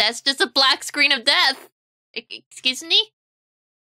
That's just a black screen of death. Excuse me?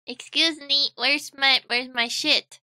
Excuse me, where's my where's my shit?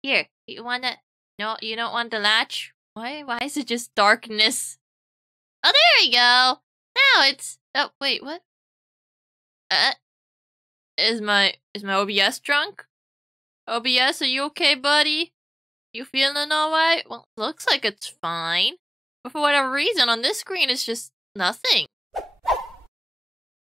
Here, you wanna no, you don't want the latch? Why why is it just darkness? Oh there we go! Now it's oh wait, what? Uh is my is my OBS drunk? OBS, are you okay, buddy? You feeling alright? Well, looks like it's fine. But for whatever reason, on this screen, it's just nothing.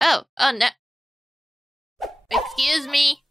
Oh, oh no. Excuse me.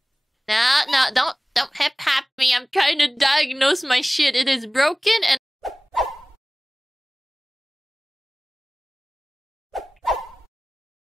No, no, don't, don't hip hop me. I'm trying to diagnose my shit. It is broken and.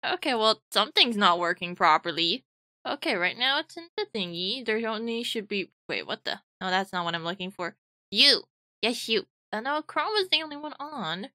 Okay, well, something's not working properly. Okay, right now it's in the thingy. There only should be. Wait, what the? No, that's not what I'm looking for. You! Yes, you. I know Chrome is the only one on.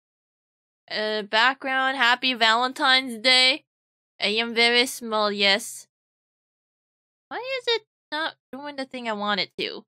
Uh, background, happy Valentine's Day. I am very small, yes. Why is it not doing the thing I want it to?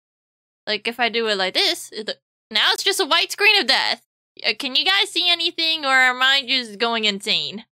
Like, if I do it like this, it, now it's just a white screen of death. Uh, can you guys see anything, or am I just going insane?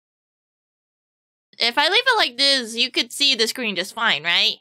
If I leave it like this, you could see the screen just fine, right?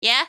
Yeah?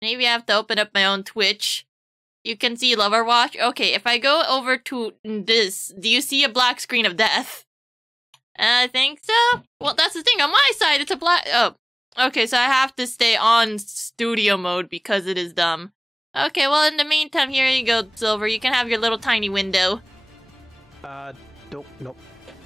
Maybe I have to open up my own Twitch. You can see Lover Watch. Okay, if I go over to this, do you see a black screen of death? I think so. Well, that's the thing. On my side, it's a black. Oh, okay. So I have to stay on studio mode because it is dumb. Okay. Well, in the meantime, here you go, Silver. You can have your little tiny window. Uh, nope, nope.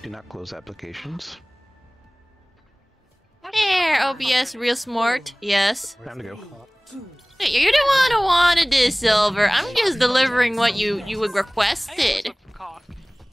Do not close applications. There, OBS, real smart. Yes. Time to go. Hey, You're the one who wanted this, Silver. I'm just delivering what you you requested.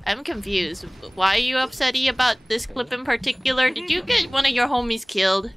I'm confused. Why are you upsetty about this clip in particular? Did you get one of your homies killed?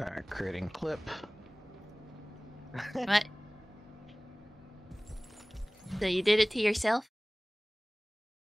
Alright, creating clip. What? So you did it to yourself?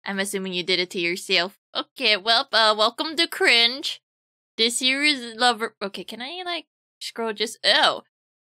I'm assuming you did it to yourself. Okay, well, uh, welcome to Cringe. This here is Lover. Okay, can I, like, scroll just. Oh!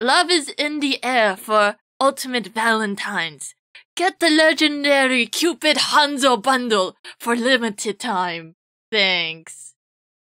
Love is in the air for Ultimate Valentines. Get the legendary Cupid Hanzo bundle for limited time. Thanks.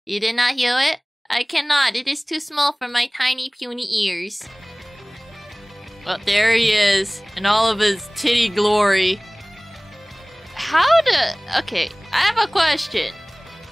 You did not hear it? I cannot. It is too small for my tiny puny ears. Well, there he is, in all of his titty glory. How to... Okay, I have a question.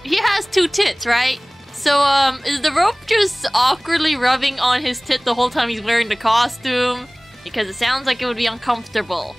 He has two tits, right? So, um, is the rope just awkwardly rubbing on his tit the whole time he's wearing the costume? Because it sounds like it would be uncomfortable.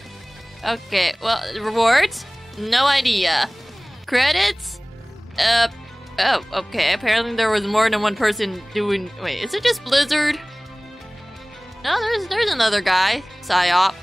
Okay, well, rewards? No idea. Credits? Uh, oh, okay. Apparently there was more than one person doing... Wait, is it just Blizzard? No, there's there's another guy. Psyop.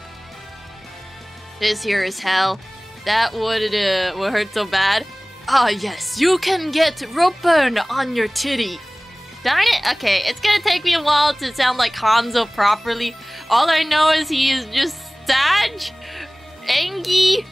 This here is hell. That would, uh, would hurt so bad. Ah, yes, you can get rope burn on your titty. Darn it. Okay, it's gonna take me a while to sound like Hanzo properly. All I know is he is just Sag, Engi,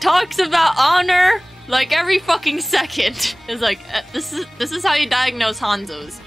talks about honor like every fucking second. It's like uh, this is this is how you diagnose Hanzos.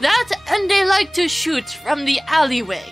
That and they like to shoot from the alleyway.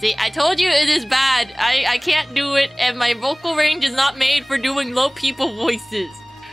See, I told you it is bad. I I can't do it, and my vocal range is not made for doing low people voices,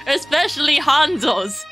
especially Hanzo's.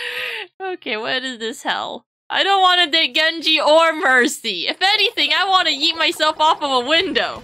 okay, what is this hell? I don't want to date Genji or Mercy. If anything, I want to yeet myself off of a window.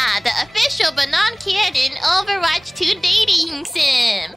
Ah, the official but non-canon Overwatch 2 dating sim.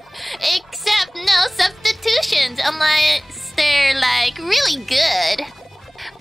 Except no substitutions unless they're like really good.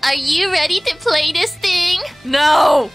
Are you ready to play this thing? No!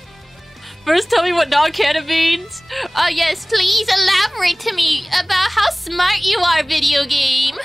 First tell me what non-canon means. Oh yes, please elaborate to me about how smart you are, video game.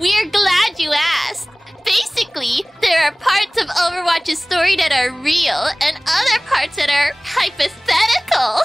We're glad you asked. Basically, there are parts of Overwatch's story that are real and other parts that are hypothetical.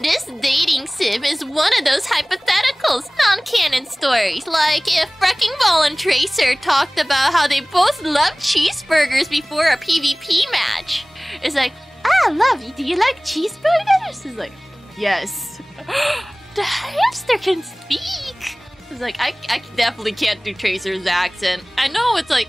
This dating sim is one of those hypotheticals, non-canon stories. Like if Wrecking Ball and Tracer talked about how they both love cheeseburgers before a PvP match. It's like, ah, love, you. do you like cheeseburgers? It's like, yes. the hamster can speak. It's like, I, I definitely can't do Tracer's accent. I know it's like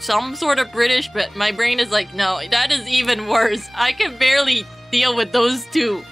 some sort of British, but my brain is like, no, that is even worse. I can barely deal with those two.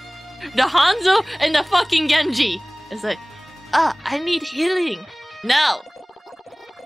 The Hanzo and the fucking Genji. It's like, Ah, I need healing. No.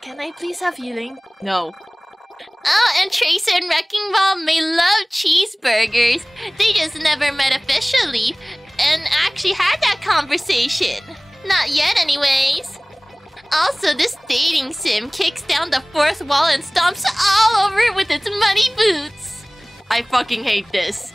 Can I please have healing? No. Oh, and Tracer and Wrecking Ball may love cheeseburgers. They just never met officially and actually had that conversation. Not yet, anyways. Also, this dating sim kicks down the fourth wall and stomps all over it with its muddy boots. I fucking hate this.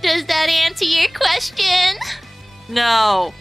Does that answer your question? No.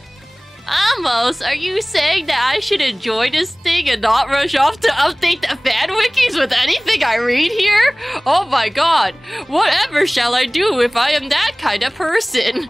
Amos, are you saying that I should enjoy this thing and not rush off to update the fan wikis with anything I read here? Oh my god, whatever shall I do if I am that kind of person?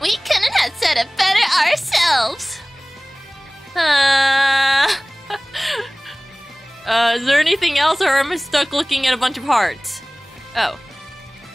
We couldn't have said it better ourselves. Uh, uh, is there anything else or am I stuck looking at a bunch of hearts? Oh.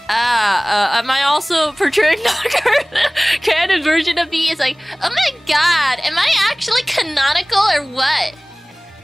Ah, uh, am I also portraying Knocker? Canon version of me is like, oh my god, am I actually canonical or what?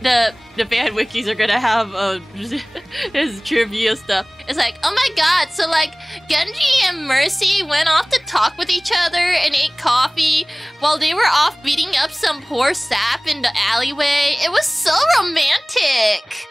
The the fan wikis are gonna have uh, his trivia stuff. It's like, oh my god, so like Genji and Mercy went off to talk with each other and ate coffee while they were off beating up some poor sap in the alleyway. It was so romantic.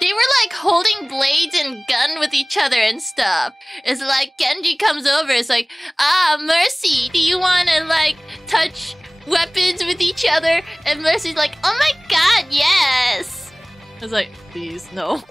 They were like holding blades and gun with each other and stuff. It's like Genji comes over, it's like, ah, Mercy, do you wanna like touch weapons with each other? And Mercy's like, oh my god, yes. I was like, please, no.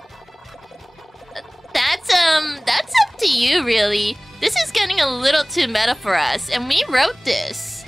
That's um that's up to you really. This is getting a little too meta for us, and we wrote this.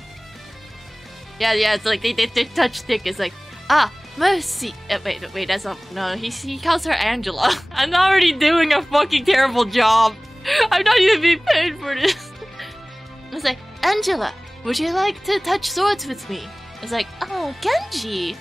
Yeah, yeah, it's like they they, they touch stick is like, ah, Mercy. Uh, wait, wait, that's not. No, he, he calls her Angela. I'm already doing a fucking terrible job. I'm not even being paid for this. I was like, Angela, would you like to touch swords with me? It's like, oh, Genji.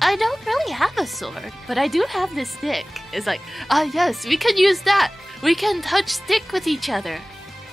I don't really have a sword, but I do have this stick. It's like, ah, yes, we can use that. We can touch stick with each other.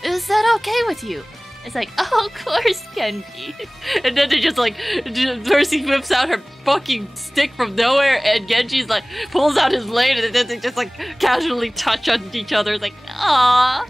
Is that okay with you? It's like, oh, of course, Genji. And then they just like, Mercy whips out her fucking stick from nowhere, and Genji's like, pulls out his blade, and then they just like casually touch on each other. It's like, ah,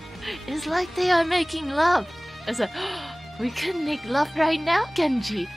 it's like they are making love. It's like, we can make love right now, Genji.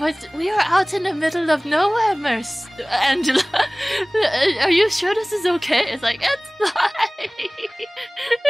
But we are out in the middle of nowhere, Merce. Angela, are you sure this is okay? It's like, it's fine.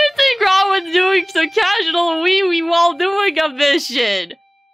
Nothing wrong with doing some casual wee wee while doing a mission.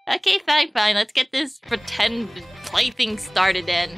Okay, fine, fine. Let's get this pretend plaything started then.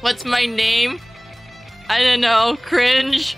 What's my name? I don't know. Cringe.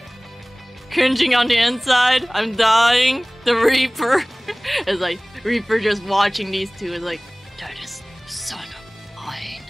Cringing on the inside. I'm dying. The Reaper. is like, Reaper just watching these two is like, Titus son of mine.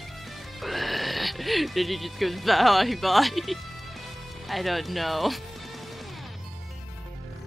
then he just goes bye bye. I don't know.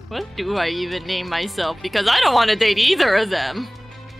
What do I even name myself? Because I don't want to date either of them.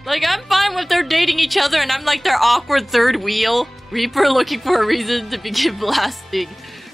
Like, I'm fine with they're dating each other and I'm like their awkward third wheel. Reaper looking for a reason to begin blasting.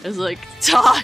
It's like, die.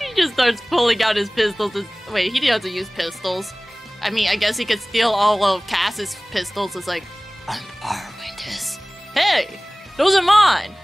he just starts pulling out his pistols. Wait, he doesn't have to use pistols. I mean, I guess he could steal all of Cass's pistols. It's like, I'm borrowing this. Hey, those are mine.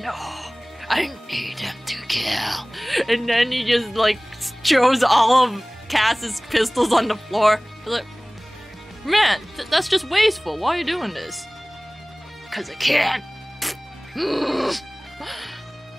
No, I need him to kill. And then he just like throws all of Cass's pistols on the floor. Like, man, th that's just wasteful. Why are you doing this? Cause I can.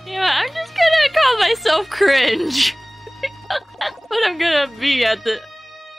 Yeah, I'm just gonna call myself cringe. that's what I'm gonna be at the.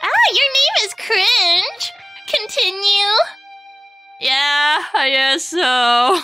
Ah, your name is cringe. Continue. Yeah, I guess so.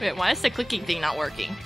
Wait, why is the clicking thing not working?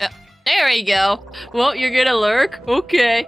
Uh, there we go. Well, you're gonna lurk? Okay.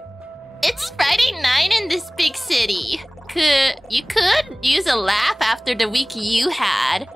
It's Friday night in this big city. Could you could use a laugh after the week you had.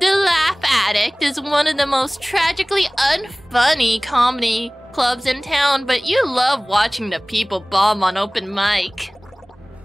The Laugh Addict is one of the most tragically unfunny comedy clubs in town, but you love watching the people bomb on open mic.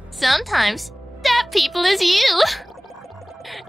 Sometimes that people is you.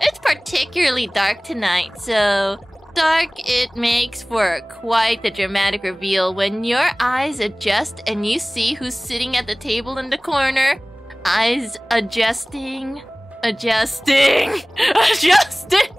It's particularly dark tonight, so dark it makes for quite the dramatic reveal when your eyes adjust and you see who's sitting at the table in the corner. Eyes adjusting, adjusting, adjusting.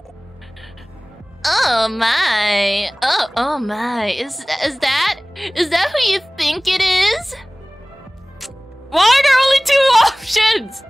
Oh my. Oh, oh my. Is is that is that who you think it is? Why are there only two options?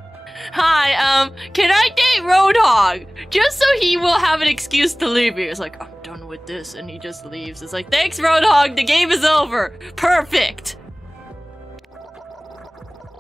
Hi, um, can I date Roadhog? Just so he will have an excuse to leave me. It's like, I'm done with this, and he just leaves. It's like, thanks, Roadhog, the game is over. Perfect.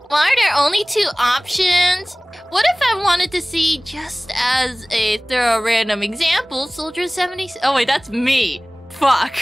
Why are there only two options? What if I wanted to see, just as a thorough random example, Soldier 70... Oh wait, that's me. Fuck.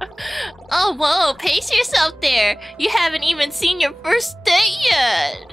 oh, whoa, pace yourself there. You haven't even seen your first date yet.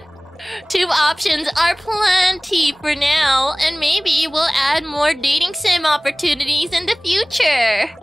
Two options are plenty for now, and maybe we'll add more dating sim opportunities in the future.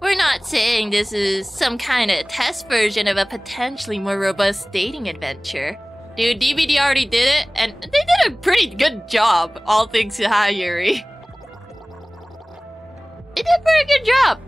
We're not saying this is some kind of test version of a potentially more robust dating adventure. Dude, DBD already did it, and they did a pretty good job, all things to hi, Yuri. They did a pretty good job.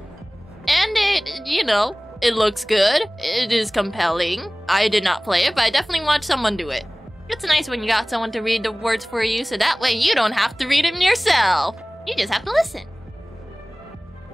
And it, you know, it looks good. It is compelling. I did not play it, but I definitely watched someone do it. It's nice when you got someone to read the words for you, so that way you don't have to read them yourself. You just have to listen.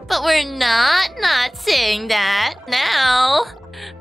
But we're not not saying that now.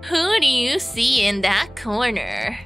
Who do you see in that corner?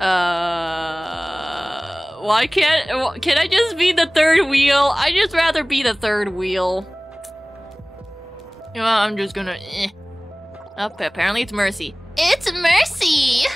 Uh, why can't can I just be the third wheel? I just rather be the third wheel. You know, I'm just gonna. Eh. Oh, apparently it's Mercy. It's Mercy.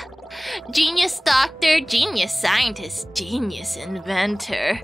Genius doctor, genius scientist, genius inventor.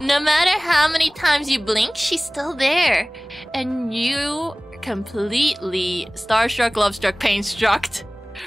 No matter how many times you blink, she's still there, and you completely starstruck, lovestruck, pain struck.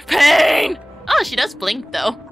Pain. Oh, she does blink though.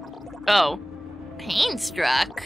Oh. Pain struck?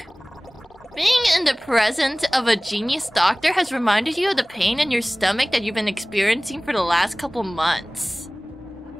Being in the presence of a genius doctor has reminded you of the pain in your stomach that you've been experiencing for the last couple months.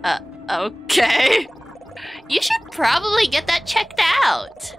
Uh, okay. You should probably get that checked out.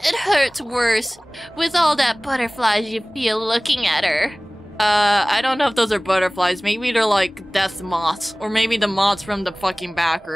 It hurts worse with all that butterflies you feel looking at her. Uh, I don't know if those are butterflies. Maybe they're like death moths. Or maybe the moths from the fucking back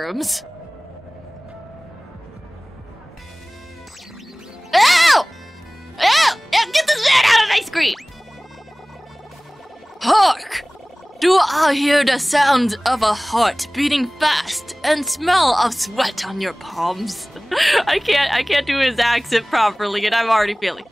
I hear the sound of a heart beating fast and smell of sweat on your palms? I can't I can't do his accent properly and I'm already feeling.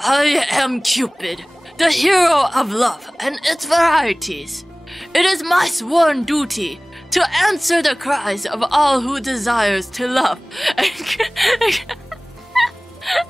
I am Cupid, the hero of love and its varieties. It is my sworn duty to answer the cries of all who desires to love.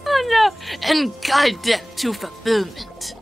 oh no! And guide them to fulfillment.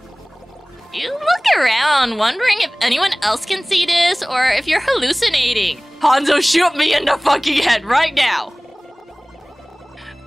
You look around, wondering if anyone else can see this or if you're hallucinating. Hanzo, shoot me in the fucking head right now!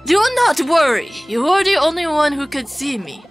Do not worry, you are the only one who could see me.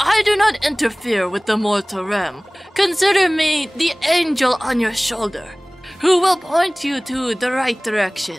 I do not interfere with the mortal realm. Consider me the angel on your shoulder, who will point you to the right direction.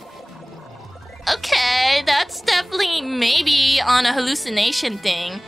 Okay, that's definitely maybe on a hallucination thing.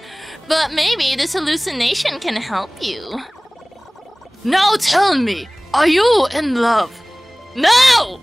But maybe this hallucination can help you. Now tell me, are you in love? No!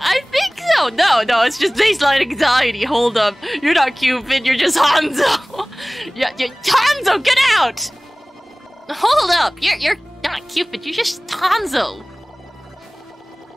I think so. No, no, it's just baseline anxiety. Hold up. You're not Cupid, you're just Hanzo. yeah, yeah, Hanzo, get out! Hold up. You're you're not Cupid, you're just Hanzo.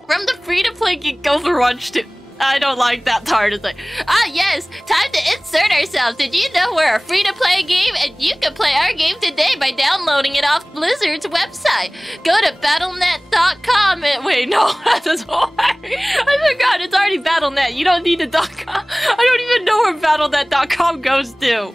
From the free-to-play Geek Overwatch to I don't like that part. It's like, ah, yes, time to insert ourselves. Did you know we're a free to play game and you can play our game today by downloading it off Blizzard's website? Go to battle.net.com and wait, no, that's why. I forgot it's already battle.net. You don't need the .com. I don't even know where battle.net.com goes to.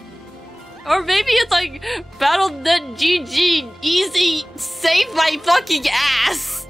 Or maybe it's like battle.gg easy save my fucking ass.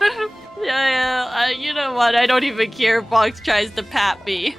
Yeah, you know what? I don't even care if Fox tries to pat me.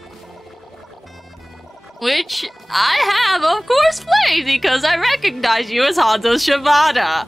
Which I have, of course, played because I recognize you as Hanzo Shimada.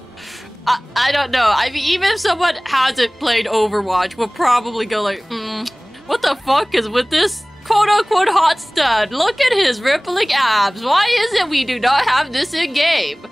I, I don't know. I mean, even if someone hasn't played Overwatch, will probably go like, hmm, what the fuck is with this quote-unquote hot stud? Look at his rippling abs. Why is it we do not have this in-game?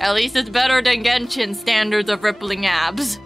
At least it's better than Genshin standards of rippling abs.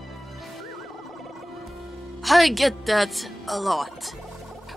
I get that a lot.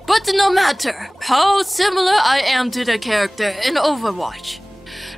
But no matter how similar I am to the character in Overwatch,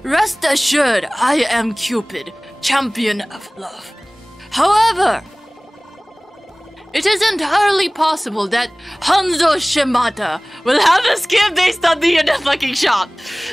rest assured I am Cupid, champion of love. However, it is entirely possible that Hanzo Shimada will have a skin based on the internet fucking shop.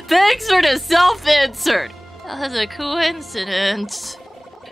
Thanks for the self-insert. That's a coincidence.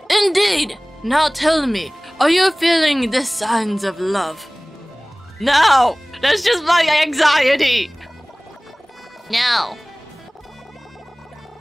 Indeed. Now tell me, are you feeling the signs of love? No, that's just my anxiety. No.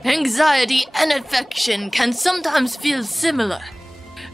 Anxiety and affection can sometimes feel similar.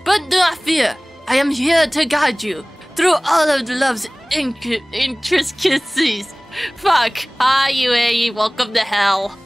But do not fear, I am here to guide you through all of the love's inc- intricacies. Fuck. Hi, UAE, welcome to hell.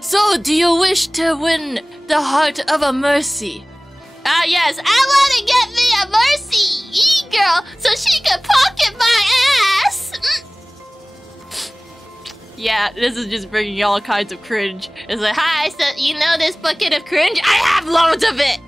So, do you wish to win the heart of a mercy? Ah, uh, yes, I want to get me a mercy e-girl so she can pocket my ass. Mm. Yeah, this is just bringing all kinds of cringe. It's like, hi, so you know this bucket of cringe? I have loads of it!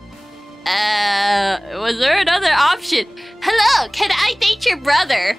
Uh, was there another option? Hello, can I date your brother?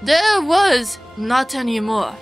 There was, not anymore.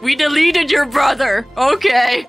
We deleted your brother. Okay.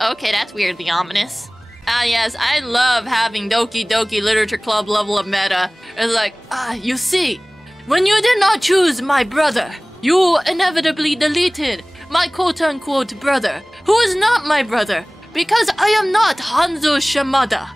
okay, that's weirdly ominous. Ah, yes, I love having Doki Doki Literature Club level of meta. It's like, ah, you see, when you did not choose my brother, you inevitably deleted my quote unquote brother, who is not my brother, because I am not Hanzo Shimada.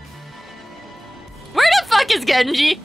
Where the fuck is Genji?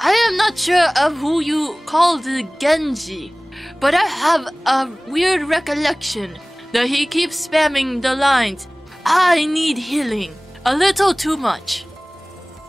I am not sure of who you called the Genji, but I have a weird recollection that he keeps spamming the lines, I need healing. A little too much.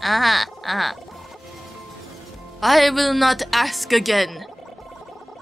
Uh-huh, uh-huh. I will not ask again.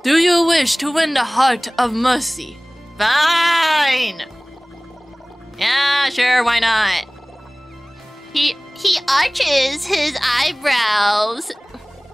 Do you wish to win the heart of mercy? Fine! Yeah, sure, why not? He he arches his eyebrows.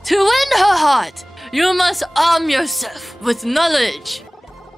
To win her heart, you must arm yourself with knowledge.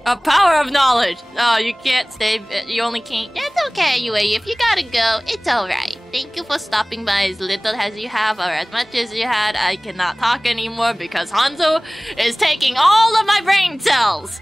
A power of knowledge. Oh, you can't stay. You only can't. It's okay, UAE. If you gotta go, it's alright. Thank you for stopping by as little as you have or as much as you had. I cannot talk anymore because Hanzo is taking all of my brain cells.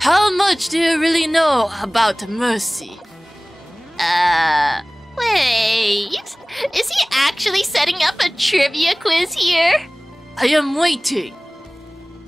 How much do you really know about Mercy? Uh, wait. Is he actually setting up a trivia quiz here? I am waiting.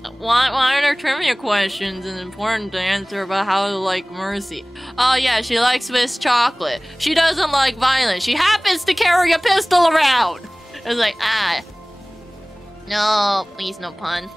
Why, why are there trivia questions and important to answer about how to like Mercy? Oh yeah, she likes Swiss chocolate. She doesn't like violence. She happens to carry a pistol around. It's like, ah. No, please no pun.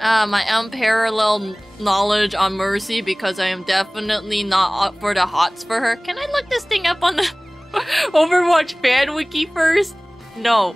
Uh, my unparalleled knowledge on Mercy because I am definitely not up for the hots for her. Can I look this thing up on the Overwatch fan wiki first? No.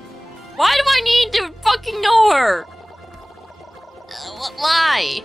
Why do I need to fucking know her? Uh, why?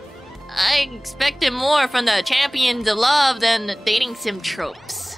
I expected more from the champions of love than dating sim tropes.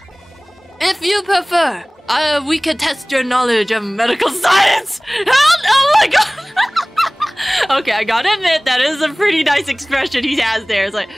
If you prefer, uh, we could test your knowledge of medical science! Help! Oh my god! okay, I gotta admit, that is a pretty nice expression he has there. It's like,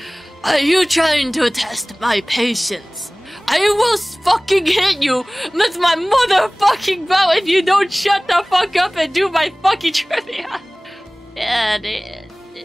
are you trying to test my patience? I will fucking hit you with my motherfucking belt if you don't shut the fuck up and do my fucking trivia. Yeah,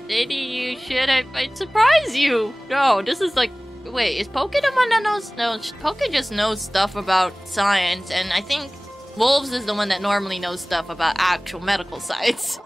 maybe you should. I might surprise you. No, this is like. Wait, is Poke the one that knows? No, Poke just knows stuff about science, and I think Wolves is the one that normally knows stuff about actual medical science.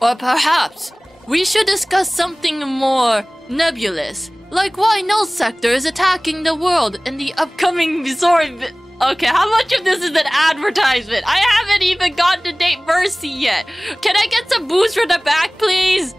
Or perhaps we should discuss something more nebulous, like why Null Sector is attacking the world in the upcoming Missouri. Okay, how much of this is an advertisement? I haven't even gotten to date Mercy yet. Can I get some boost from the back, please?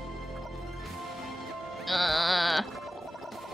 Uh,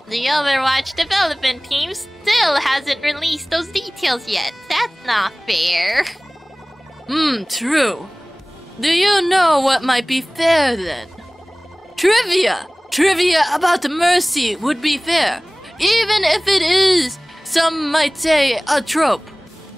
the Overwatch development team still hasn't released those details yet. That's not fair. Hmm, true. Do you know what might be fair then? Trivia! Trivia about Mercy would be fair, even if it is some might say a trope.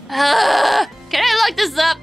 Uh, can I look this up?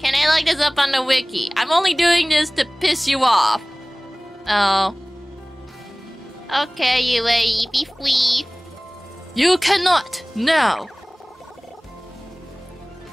Can I look this up on the wiki? I'm only doing this to piss you off. Oh. Okay, you a be free. You cannot now.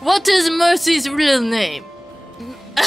What is Mercy's real name?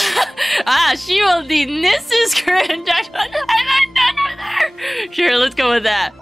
ah, she will be Mrs. Cringe. I'm done with her. Sure, let's go with that.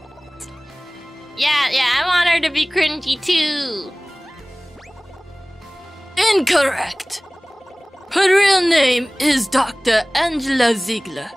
Yeah, yeah, I want her to be cringy too. Incorrect. Her real name is Dr. Angela Ziegler.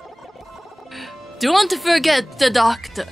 Don't forget the doctor.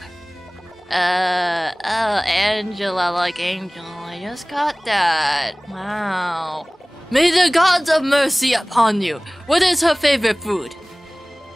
Uh, oh, Angela, like Angel. I just got that. Wow. May the gods of mercy upon you. What is her favorite food?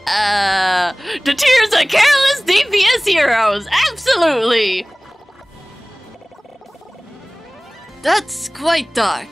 Uh, the Tears of Careless DPS Heroes! Absolutely! That's quite dark.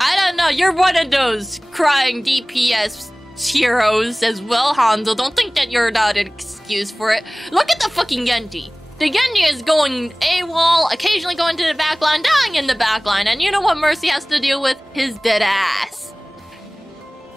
I don't know, you're one of those crying DPS heroes as well, Hanzo. Don't think that you're not an excuse for it. Look at the fucking Genji. The Genji is going AWOL, occasionally going to the backline, dying in the backline, and you know what Mercy has to deal with? His dead ass.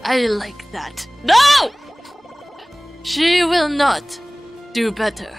I like that. No! She will not do better.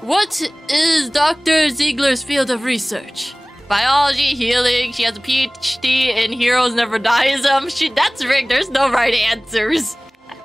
What is Dr. Ziegler's field of research? Biology, healing, she has a PhD in Heroes Never Dieism. She that's rigged, there's no right answers.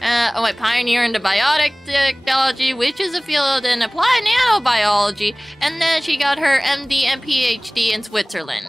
Uh, oh wait, pioneer into biotic technology, which is a field in applied nanobiology, and then she got her MD and PhD in Switzerland.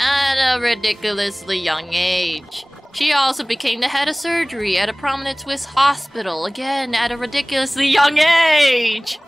At a ridiculously young age. She also became the head of surgery at a prominent Swiss hospital, again at a ridiculously young age!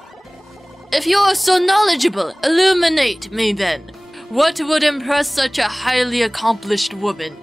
If you are so knowledgeable, illuminate me then. What would impress such a highly accomplished woman?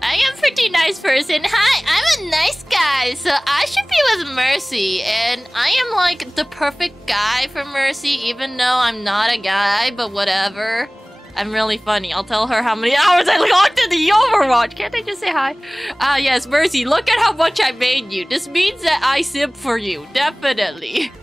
I am a pretty nice person. Hi, I'm a nice guy, so I should be with Mercy. And I am like the perfect guy for Mercy, even though I'm not a guy, but whatever. I'm really funny. I'll tell her how many hours I logged in the Overwatch. Can't I just say hi? Ah, uh, yes, Mercy, look at how much I made you. This means that I simp for you. Definitely.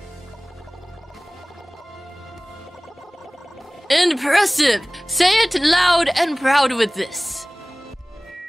Impressive! Say it loud and proud with this.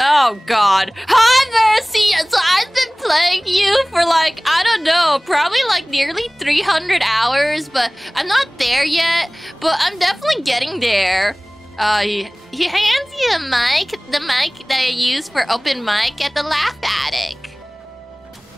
Oh god. Hi Mercy! So I've been playing you for like, I don't know, probably like nearly 300 hours, but I'm not there yet. But I'm definitely getting there. Uh, he, he hands you a mic, the mic that I use for open mic at the Laugh Attic.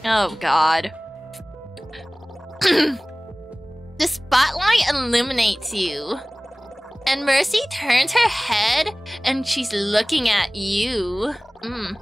Oh god. the spotlight illuminates you. And Mercy turns her head and she's looking at you. Mm.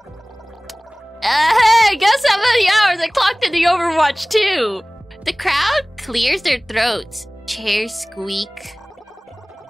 Uh, hey, guess how many hours I clocked in the Overwatch too? The crowd clears their throats. Chairs squeak.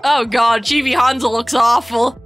Oh god, Chibi Hanzo looks awful.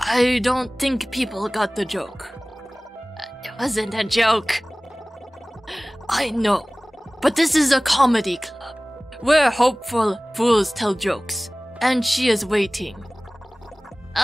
I don't think people got the joke. It wasn't a joke. I know, but this is a comedy club where hopeful fools tell jokes and she is waiting.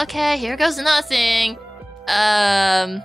Okay, here goes nothing. Um.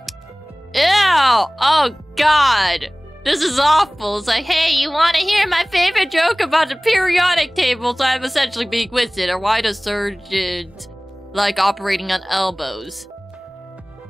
Ew! Oh god! This is awful. It's like, hey, you want to hear my favorite joke about the periodic table? So I'm essentially being quizzed, or why do surgeons like operating on elbows?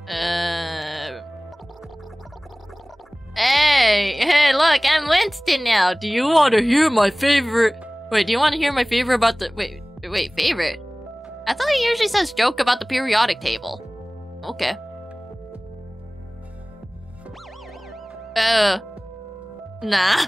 Uh. Hey, hey, look, I'm Winston now. Do you want to hear my favorite? Wait, do you want to hear my favorite about the? Wait, Wait, favorite? I thought he usually says joke about the periodic table. Okay. Uh. Nah.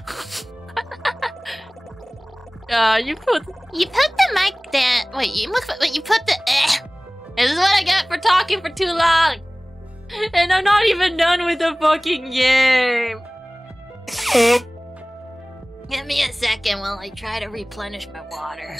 uh, you put you put the mic down. Wait, you put wait, you put the. Eh. This is what I get for talking for too long. And I'm not even done with the fucking game. Give me a second while I try to replenish my water.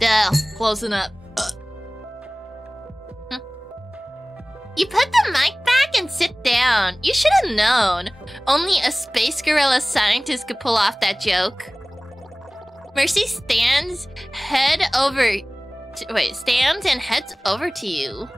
Yeah, closing up. You put the mic back and sit down. You should have known. Only a space gorilla scientist could pull off that joke. Mercy stands head over. Wait, stands and heads over to you.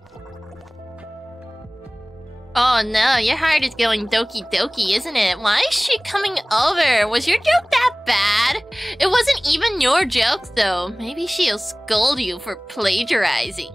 Oh no, your heart is going doki doki, isn't it? Why is she coming over? Was your joke that bad? It wasn't even your joke though. Maybe she'll scold you for plagiarizing.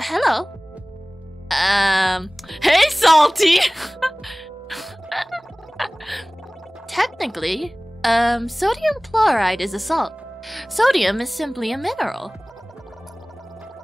Hello. Um, hey Salty! Technically, um, sodium chloride is a salt. Sodium is simply a mineral.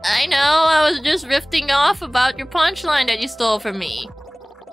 I know, I was just riffing off about your punchline that you stole from me.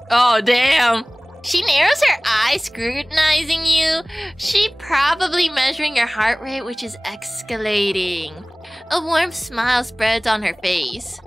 Oh, damn. She narrows her eyes, scrutinizing you. She probably measuring your heart rate, which is escalating. A warm smile spreads on her face.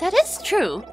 That is true.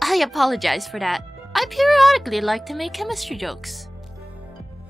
I apologize for that. I periodically like to make chemistry jokes.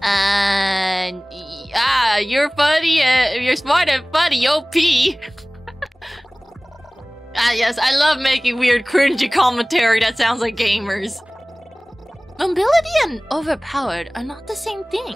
Uh, ah, you're funny. Uh, you're smart and funny. OP. ah, yes, I love making weird, cringy commentary that sounds like gamers. Mobility and overpowered are not the same thing.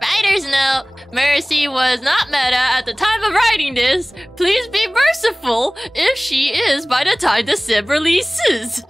Writer's note: Mercy was not meta at the time of writing this. Please be merciful if she is by the time the sim releases.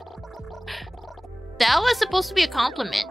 That was supposed to be a compliment.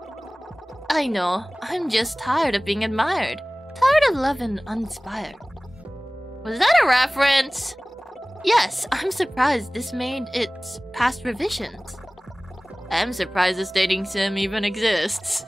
I know. I'm just tired of being admired. Tired of love and uninspired. Was that a reference? Yes, I'm surprised this made its past revisions. I'm surprised this dating sim even exists.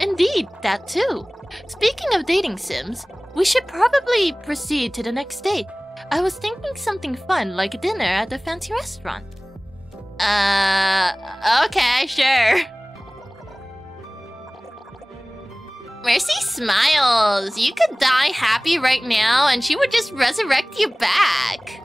Indeed, that too. Speaking of dating sims, we should probably proceed to the next date. I was thinking something fun like dinner at the fancy restaurant. Uh, okay, sure. Mercy smiles. You could die happy right now and she would just resurrect you back.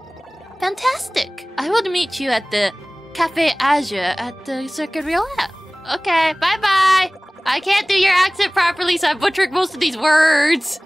Fantastic. I will meet you at the Cafe Azure at the Circuit Royale. Okay, bye bye. I can't do your accent properly, so I butchered most of these words.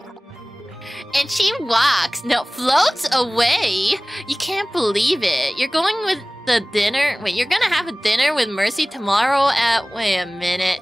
And she walks, no, floats away. You can't believe it. You're going with the dinner. Wait, you're gonna have a dinner with Mercy tomorrow at. Wait a minute.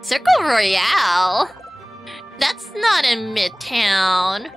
Circle Royale? That's not in Midtown.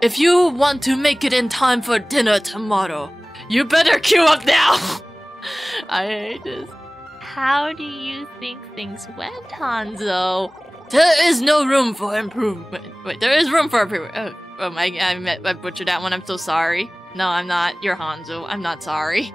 If you want to make it in time for dinner tomorrow, you better queue up now! I hate this. How do you think things went, Hanzo? There is no room for improvement. Wait, there is room for improvement. Oh, oh I, I, I butchered that one. I'm so sorry. No, I'm not. You're Hanzo. I'm not sorry.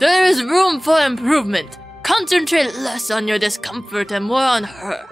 There is room for improvement. Concentrate less on your discomfort and more on her.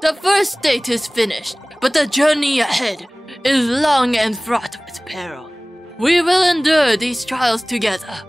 The first date is finished, but the journey ahead is long and fraught with peril. We will endure these trials together.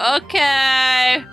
Okay.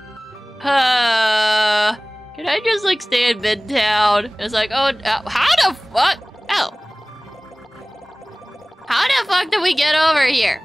Uh, can I just like stay in Midtown? It's like, oh, how the fuck? Oh. How the fuck did we get over here?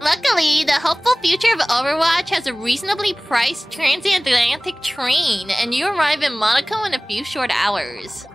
Luckily, the hopeful future of Overwatch has a reasonably priced transatlantic train, and you arrive in Monaco in a few short hours.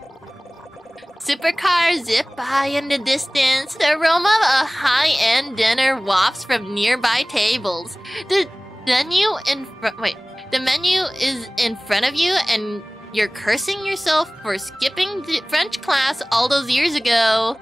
Supercars zip by in the distance. The aroma of a high-end dinner wafts from nearby tables. The menu in front. Wait, the menu is in front of you, and you're cursing yourself for skipping the French class all those years ago.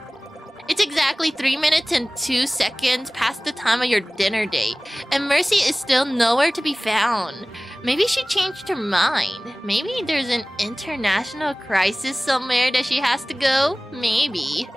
It's exactly 3 minutes and 2 seconds past the time of your dinner date, and Mercy is still nowhere to be found. Maybe she changed her mind. Maybe there's an international crisis somewhere that she has to go. Maybe.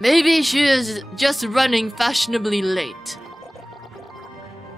Maybe she is just running fashionably late.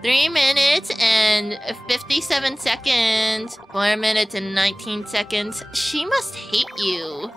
3 minutes and 57 seconds. 4 minutes and 19 seconds. She must hate you.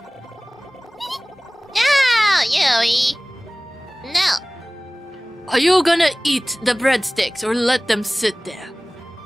No, ah, Yui. No. Are you gonna eat the breadsticks or let them sit there?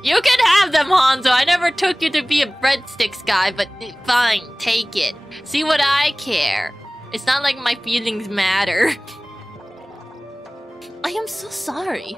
You can have them, Hanzo. I never took you to be a breadsticks guy, but fine, take it. See what I care. It's not like my feelings matter. I am so sorry.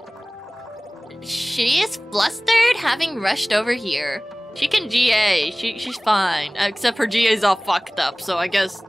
She is flustered having rushed over here. She can GA. She, she's fine. Except her GA's all fucked up, so I guess...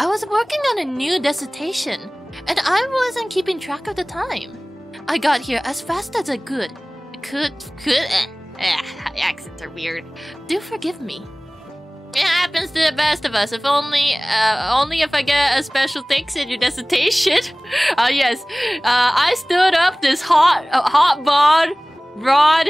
I was working on a new dissertation, and I wasn't keeping track of the time. I got here as fast as I could. Could... could... Eh, eh, accents are weird. Do forgive me. It happens to the best of us. If only, uh, only if I get a special thanks in your dissertation. uh, yes. Uh, I stood up this hot, uh, hot bod, rod,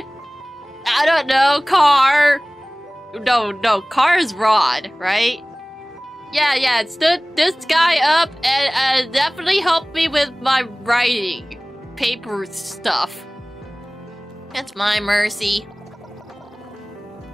I don't know, car. No, no, car is Rod, right? Yeah, yeah, stood this guy up and uh, definitely helped me with my writing paper stuff. That's my mercy.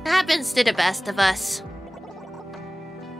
Happens to the best of us.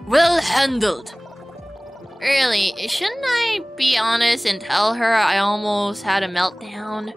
Well handled. Really, shouldn't I be honest and tell her I almost had a meltdown?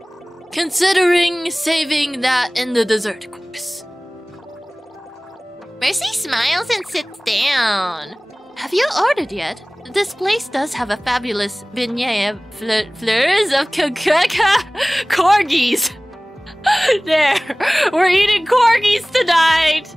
considering saving that in the dessert course. Mercy smiles and sits down. Have you ordered yet? This place does have a fabulous beignet of fl- fleurs of corgis. there, we're eating corgis tonight.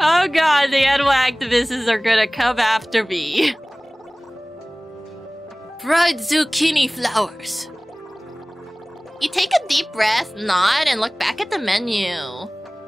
Oh god, the animal activists are gonna come after me. Fried zucchini flowers. You take a deep breath, nod, and look back at the menu.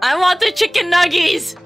I want the chicken nuggies.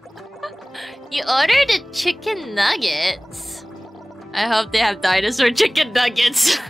You ordered a chicken nuggets. I hope they have dinosaur chicken nuggets.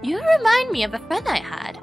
You remind me of a friend I had.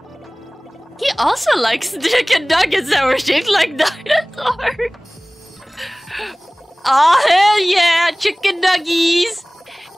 He also likes chicken nuggets that were shaped like dinosaurs. Oh hell yeah, chicken nuggies!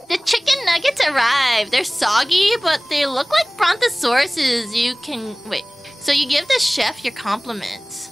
The chicken nuggets arrive. They're soggy, but they look like brontosauruses. You can wait. So you give the chef your compliments.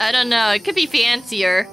I don't know, it could be fancier.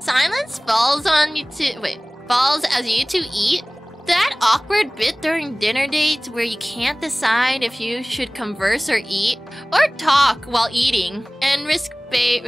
Silence falls on you two. Wait, falls as you two eat. That awkward bit during dinner dates where you can't decide if you should converse or eat, or talk while eating, and risk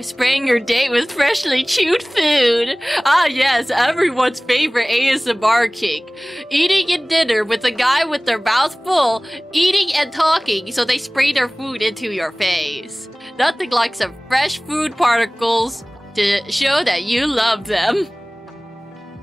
spraying your date with freshly chewed food. Ah, yes, everyone's favorite ASMR cake. Eating at dinner with a guy with their mouth full, eating and talking so they spray their food into your face. Nothing like some fresh food particles to show that you love them.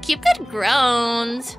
Cupid groans.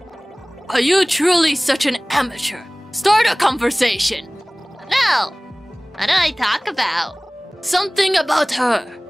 Are you truly such an amateur? Start a conversation. No! What do I talk about? Something about her.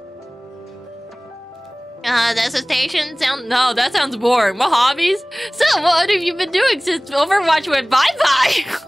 Uh, the dissertation sound. No, that sounds boring. What hobbies? So, what have you been doing since Overwatch went bye bye?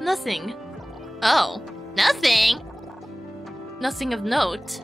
Nothing. Oh, nothing? Nothing of note.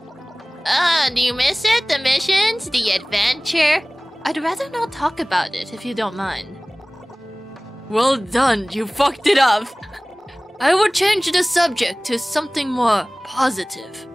Uh, do you miss it? The missions? The adventure? I'd rather not talk about it if you don't mind. Well done, you fucked it up. I will change the subject to something more positive.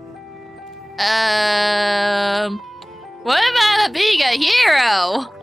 Um, what about being a hero?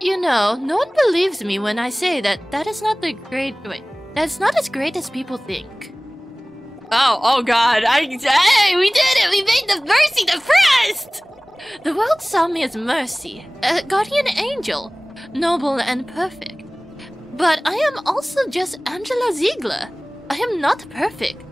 You know, no one believes me when I say that that is not the great. Wait, that's not as great as people think. Oh, oh god, I. Hey, we did it! We made the Mercy the first! The world saw me as Mercy, a guardian angel, noble and perfect. But I am also just Angela Ziegler. I am not perfect.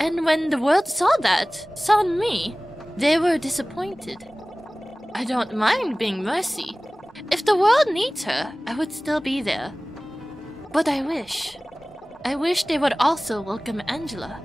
And when the world saw that, saw me, they were disappointed. I don't mind being Mercy. If the world needs her, I would still be there. But I wish. I wish they would also welcome Angela.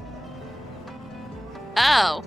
Oh.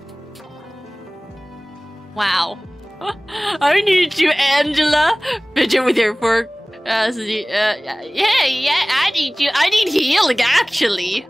Wow. I need you, Angela. Fidget with your fork. Uh, uh, Yeah, yeah, I need you. I need healing, actually.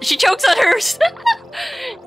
she chokes on hers.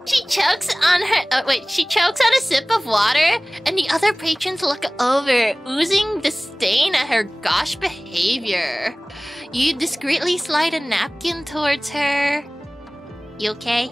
She chokes on her. Uh, wait, she chokes on a sip of water, and the other patrons look over, oozing disdain at her gosh behavior. You discreetly slide a napkin towards her. You okay?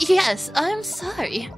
yes, I'm sorry.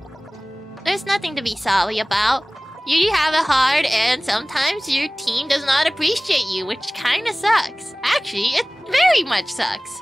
There's nothing to be sorry about. You have it hard, and sometimes your team does not appreciate you, which kinda sucks. Actually, it very much sucks.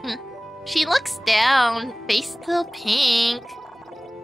Hmm. She looks down, face still pink.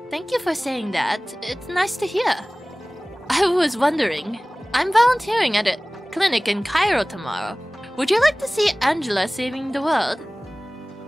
Thank you for saying that. It's nice to hear. I was wondering. I'm volunteering at a clinic in Cairo tomorrow. Would you like to see Angela saving the world?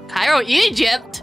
Cairo, Egypt?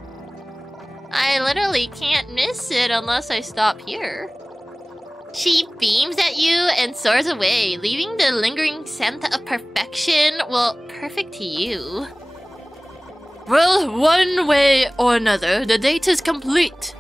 I literally can't miss it unless I stop here. She beams at you and soars away, leaving the lingering scent of perfection, well, perfect to you. Well, one way or another, the date is complete.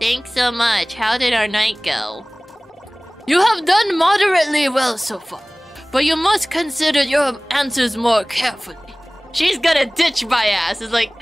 Thanks so much. How did our night go? You have done moderately well so far, but you must consider your answers more carefully. She's gonna ditch my ass. It's like,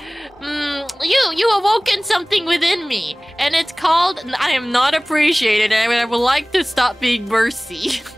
mm, you, you awoken something within me, and it's called I am not appreciated, and I would like to stop being Mercy.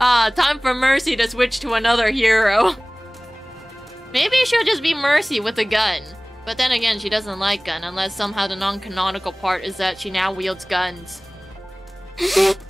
Ah, time for Mercy to switch to another hero. Maybe she'll just be Mercy with a gun. But then again, she doesn't like gun unless somehow the non-canonical part is that she now wields guns.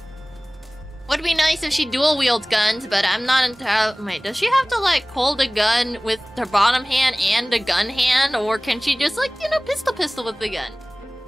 Would be nice if she dual wields guns, but I'm not entirely. Wait, does she have to like hold a gun with her bottom hand and a gun hand, or can she just like you know pistol pistol with the gun?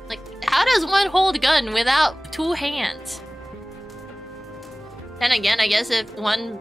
Like, how does one hold a gun without two hands? Then again, I guess if one,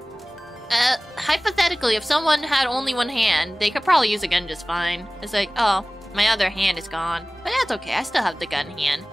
uh, hypothetically, if someone had only one hand, they could probably use a gun just fine. It's like, oh, my other hand is gone, but that's okay. I still have the gun hand.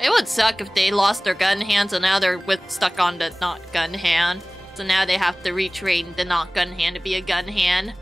It would suck if they lost their gun hand, so now they're with stuck on the not gun hand. So now they have to retrain the not gun hand to be a gun hand.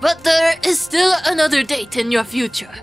But there is still another date in your future.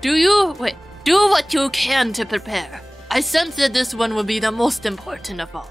Do you wait? Do what you can to prepare. I sense that this one will be the most important of all.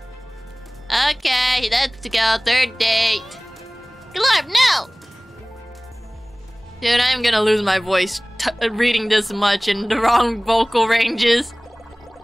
Okay, let's go. Third date. Glorp, no! Dude, I'm gonna lose my voice reading this much in the wrong vocal ranges.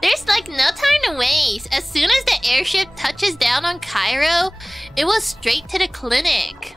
There's like no time to waste. As soon as the airship touches down on Cairo, it was straight to the clinic.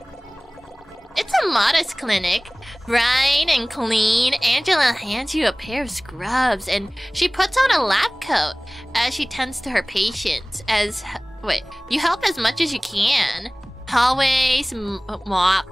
It's a modest clinic. Bright and clean, Angela hands you a pair of scrubs and she puts on a lab coat as she tends to her patients. As wait, you help as much as you can. Hallways, mop,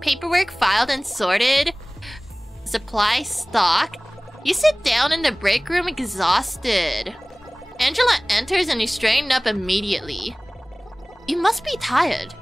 paperwork filed and sorted, supply stock, you sit down in the break room exhausted. Angela enters and you straighten up immediately. You must be tired.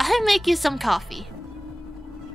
I'll make you some coffee.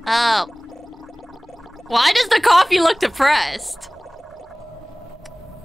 Oh. Why does the coffee look depressed?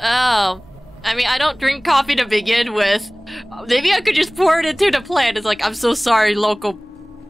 Oh. I mean, I don't drink coffee to begin with. Maybe I could just pour it into the plant. It's like, I'm so sorry, local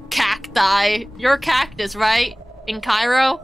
cacti. You're cactus, right? In Cairo?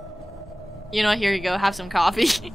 You know, here you go, have some coffee.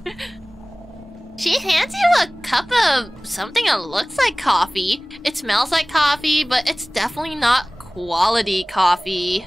she hands you a cup of something that looks like coffee. It smells like coffee, but it's definitely not quality coffee.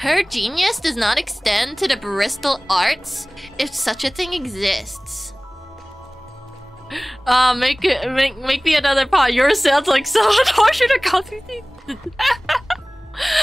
Her genius does not extend to the Bristol arts, if such a thing exists. Uh, make it, make, make me another pot. Yours sounds like someone ordered a coffee.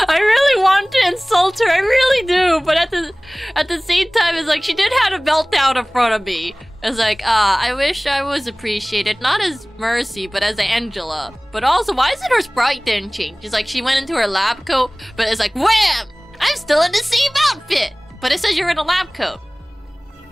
I really want to insult her, I really do, but at the at the same time, it's like she did have a meltdown in front of me. It's like, ah, uh, I wish I was appreciated, not as Mercy, but as Angela. But also, why is it her sprite didn't change? It's like she went into her lab coat, but it's like, wham! I'm still in the same outfit! But it says you're in a lab coat.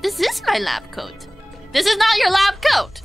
This is my lab coat. This is not your lab coat!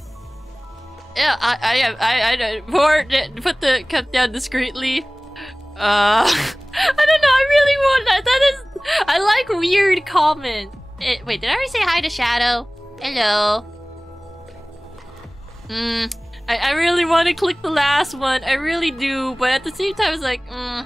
Yeah, I, I, I, I, I put the cup down discreetly. Uh, I don't know. I really want that. That is, I like weird comments. It, wait, did I already say hi to Shadow? Hello. Hmm. I, I really want to click the last one. I really do, but at the same time, it's like, hmm.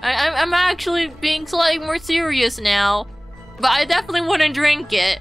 I, I'm actually being slightly more serious now. But I definitely want to drink it.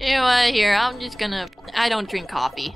You know what? Here, I'm just gonna. I don't drink coffee.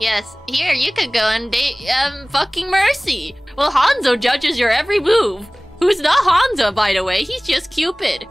Yes, here, you could go and date, um, fucking Mercy. Well, Hanzo judges your every move. Who's not Hanzo, by the way? He's just Cupid.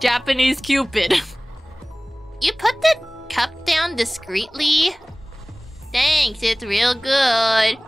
Japanese Cupid. you put the cup down discreetly? Thanks, it's real good.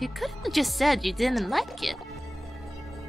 you could have just said you didn't like it.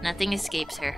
Nothing escapes her.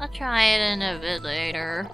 I'll try it in a bit later.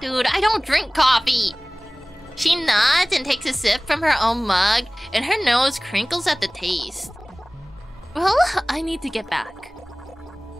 Dude, I don't drink coffee! She nods and takes a sip from her own mug, and her nose crinkles at the taste. Well, I need to get back.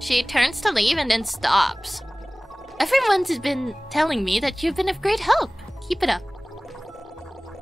She turns to leave and then stops. Everyone's been telling me that you've been of great help. Keep it up.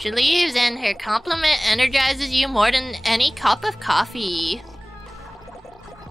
She leaves and her compliment energizes you more than any cup of coffee.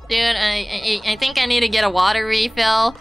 Dude, I, I, I think I need to get a water refill.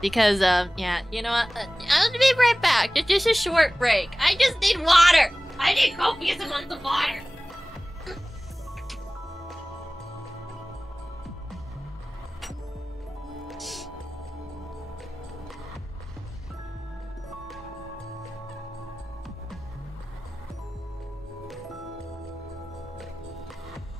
Because, uh, yeah, you know what? Uh, I'll be right back. It's just a short break. I just need water. I need copious amounts of water.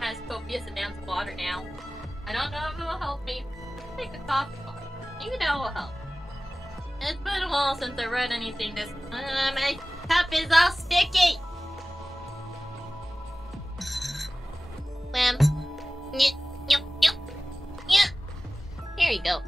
has copious amounts of water now. I don't know if it will help me. Take a cough. You know it will help. It's been a while since I read anything this- uh, My cup is all sticky! Lamb. Yep. Yep. Yep. nyeh. You go.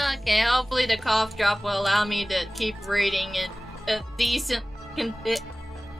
Okay, hopefully the cough drop will allow me to keep reading it a decent con-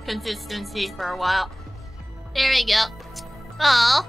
consistency for a while. There we go. Oh.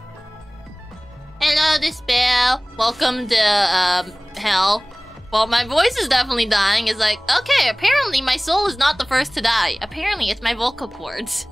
Hello, Despair. Welcome to, um, hell. Well, my voice is definitely dying. It's like, okay, apparently my soul is not the first to die. Apparently it's my vocal cords.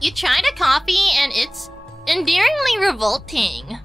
You tried a coffee and it's endearingly revolting.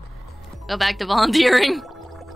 Go back to volunteering.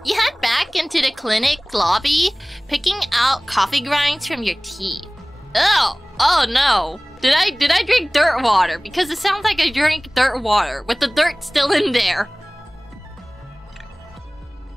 You head back into the clinic lobby, picking out coffee grinds from your teeth. Oh, oh no. Did I did I drink dirt water? Because it sounds like I drank dirt water with the dirt still in there.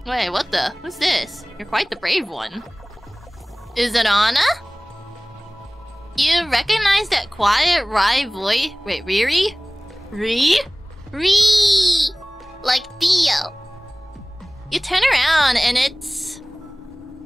Wait, what the? Who's this? You're quite the brave one. Is it Ana? You recognize that quiet, wry voice? Wait, Riri? Ree? Ree! Like Theo. You turn around and it's...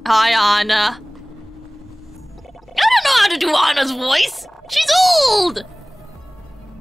Hi, Ana. I don't know how to do Ana's voice! She's old!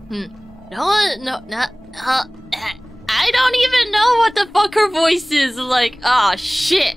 Hmm. No, no, not... Uh, I don't even know what the fuck her voice is like. Ah, oh, shit.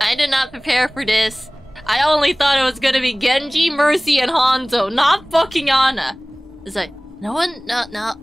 I did not prepare for this. I only thought it was gonna be Genji, Mercy, and Hanzo, not fucking Ana. It's like, no one, no, no,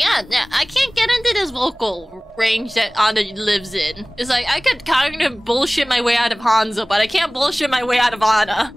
yeah, yeah, I can't get into this vocal range that Ana lives in. It's like, I could kind of bullshit my way out of Hanzo, but I can't bullshit my way out of Ana.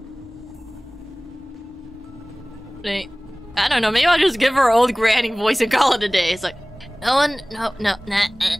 Like, I don't know, maybe I'll just give her old granny voice and call it a day. It's like, no one, no, no, nah, uh,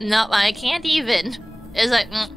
no, I can't even. It's like, mm.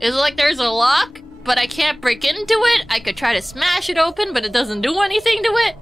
it's like there's a lock, but I can't break into it. I could try to smash it open, but it doesn't do anything to it.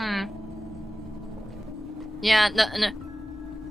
Hmm. Yeah, no, no.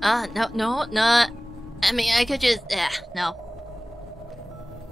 Uh, no, no, no. I mean, I could just, yeah, no.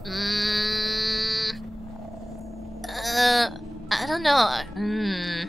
Hmm. Uh, I don't know. Hmm.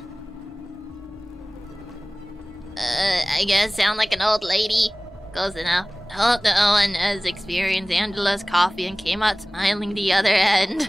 Uh, I guess sound like an old lady. Close enough. Hope the Owen has experienced Angela's coffee and came out smiling the other end.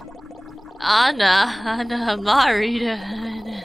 Ana, Ana, Marita.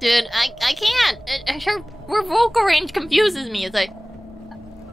Dude, I, I can't. Her, her vocal range confuses me. It's like,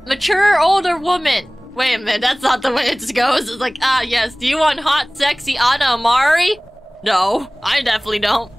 mature older woman. Wait a minute, that's not the way it goes. It's like, ah, yes, do you want hot, sexy Ana Amari? No, I definitely don't.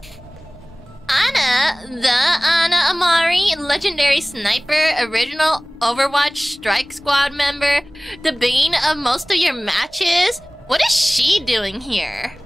Ana, the Ana Amari, legendary sniper, original Overwatch Strike Squad member, the bane of most of your matches? What is she doing here?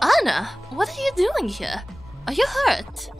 Ana, what are you doing here? Are you hurt?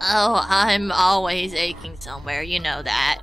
Oh, I'm always aching somewhere, you know that.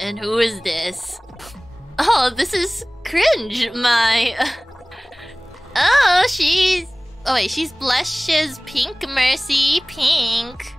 And who is this? Oh, this is Cringe, my... Oh, she's... Oh wait, she's Blushes Pink Mercy Pink.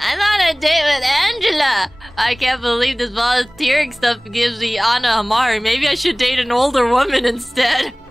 I'm on a date with Angela! I can't believe this volunteering stuff gives me Ana Amari. Maybe I should date an older woman instead.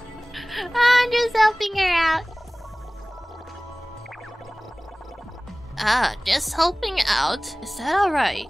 I'm just helping her out. Ah, just helping out? Is that alright?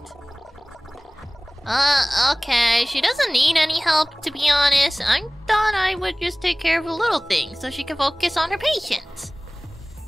Uh, okay. She doesn't need any help, to be honest. I thought I would just take care of the little thing so she can focus on her patients.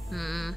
Hmm.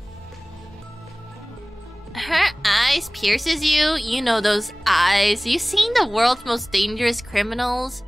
Her eyes pierces you. You know those eyes. You've seen the world's most dangerous criminals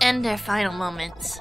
and their final moments.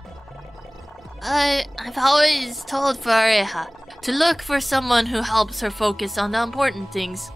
I, I've always told Fareeha to look for someone who helps her focus on the important things.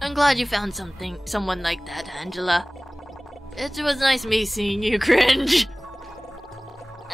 I'm glad you found something, someone like that, Angela. It was nice me seeing you cringe.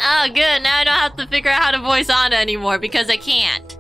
Oh, good. Now I don't have to figure out how to voice Ana anymore because I can't.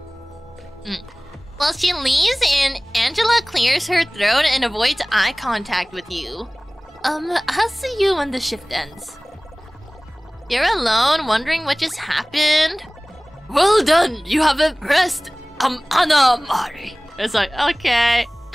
Mm. Well, she leaves and Angela clears her throat and avoids eye contact with you. Um, I'll see you when the shift ends. You're alone, wondering what just happened? Well done! You have impressed um, Ana Amari. It's like, okay.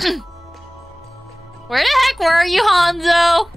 Where the heck were you, Hanzo?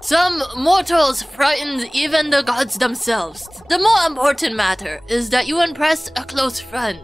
Some mortals frighten even the gods themselves. The more important matter is that you impress a close friend.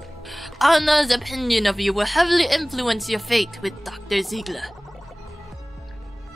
Ana's opinion of you will heavily influence your fate with Dr. Ziegler.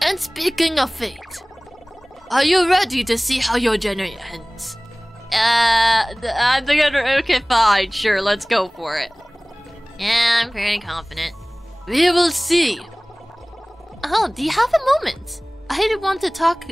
And speaking of fate, are you ready to see how your journey ends? Uh, I'm gonna. Okay, fine, sure, let's go for it. Yeah, I'm pretty confident. We will see. Oh, do you have a moment? I want to talk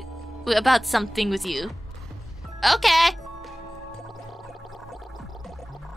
about something with you. Okay.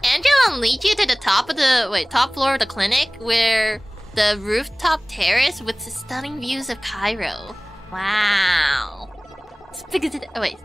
Angela will lead you to the top of the wait top floor of the clinic, where the rooftop terrace with the stunning views of Cairo. Wow. Oh, wait,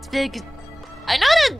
I know that.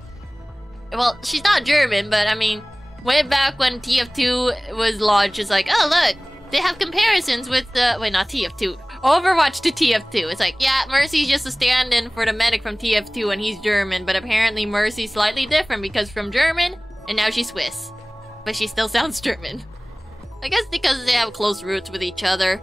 Well, she's not German, but I mean, way back when TF2 was launched, it's like, oh look, they have comparisons with the wait, not TF2, Overwatch to TF2. It's like, yeah, Mercy's just a stand-in for the medic from TF2, and he's German, but apparently Mercy's slightly different because from German, and now she's Swiss, but she still sounds German. I guess because they have close roots with each other.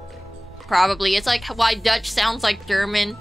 Probably. It's like why Dutch sounds like German.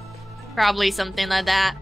Probably something like that.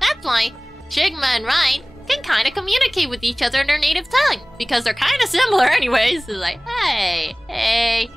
That's why Sigma and Ryan can kind of communicate with each other in their native tongue. Because they're kind of similar anyways. It's like, hey, hey.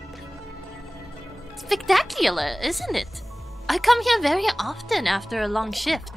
Spectacular, isn't it? I come here very often after a long shift.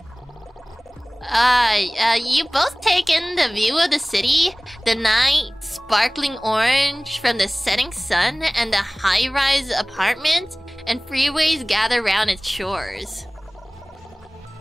Uh, uh, you both take in the view of the city, the night sparkling orange from the setting sun, and the high-rise apartment and freeways gather around its shores.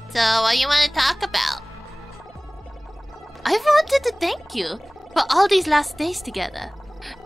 So, what you want to talk about? I wanted to thank you for all these last days together.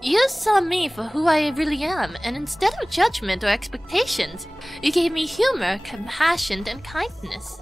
You saw me for who I really am, and instead of judgment or expectations, you gave me humor, compassion, and kindness.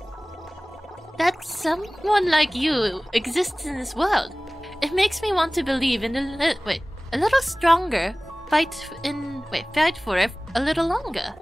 That someone like you exists in this world. It makes me want to believe in a wait, a little stronger. Fight in wait, fight for it a little longer.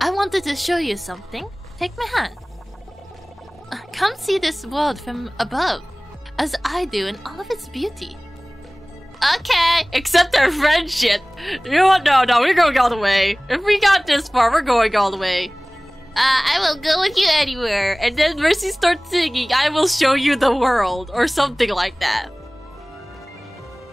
I wanted to show you something. Take my hand. Uh, Come see this world from above, as I do in all of its beauty. Okay. Except our friendship. You know what? No, no, we're going all the way. If we got this far, we're going all the way. Uh, I will go with you anywhere. And then Mercy starts singing, I will show you the world, or something like that.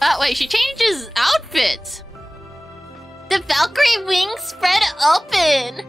Oh, wait, she changes outfit. The Valkyrie wings spread open.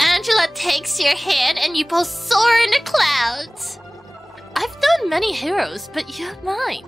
Angela takes your hand and you both soar in the clouds. I've known many heroes, but you're mine.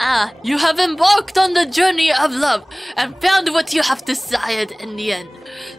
Ah, you have embarked on the journey of love and found what you have desired in the end.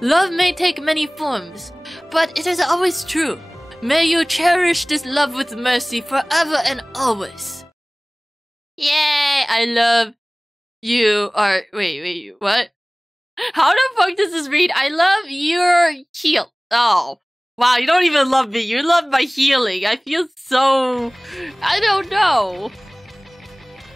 Love may take many forms, but it is always true. May you cherish this love with mercy forever and always. Yay! I love you are wait, wait, what? How the fuck does this read? I love your heal. Oh. Wow, you don't even love me. You love my healing. I feel so I don't know.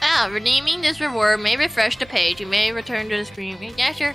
Ah, redeeming this reward may refresh the page. You may return to the screen. Yeah, sure.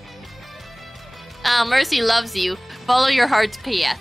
Ah, Mercy loves you. Follow your heart's path.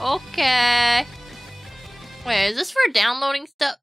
Okay. Wait, is this for downloading stuff?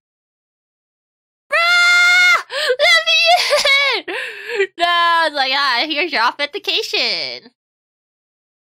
Bruh! Let me in! No, it's like, ah, here's your authentication.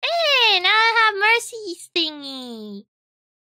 Hey, now I have Mercy's thingy.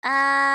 Uh...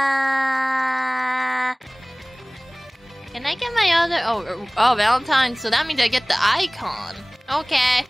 Can I get my other... Oh, oh, Valentine. So that means I get the icon. Okay.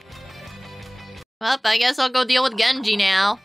Well, I guess I'll go deal with Genji now.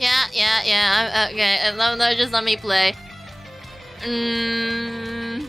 Yeah, yeah, yeah. Okay, let- just let me play. Mm,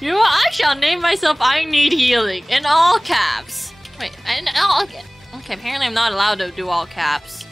You know what? I shall name myself I need healing in all caps. wait, I, oh, okay. Okay, apparently I'm not allowed to do all caps.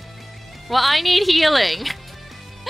Well, I need healing.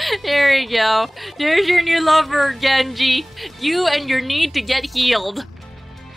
there you go. There's your new lover, Genji. You and your need to get healed.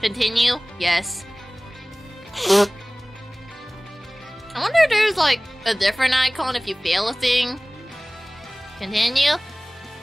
Continue? Yes. I wonder if there's like a different icon if you fail a thing. Continue?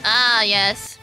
Ah, yes.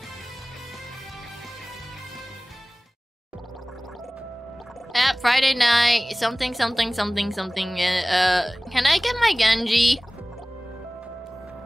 At Friday night, something, something, something, something. Uh, uh, can I get my Genji?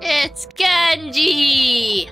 It's Genji!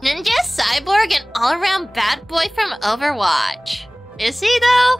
Ninja, cyborg, and all-around bad boy from Overwatch. Is he though?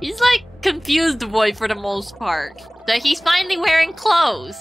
He's like confused boy for the most part. That he's finally wearing clothes.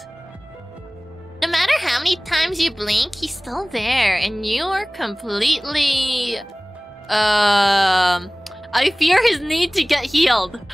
No matter how many times you blink, he's still there, and you are completely. Um, I fear his need to get healed.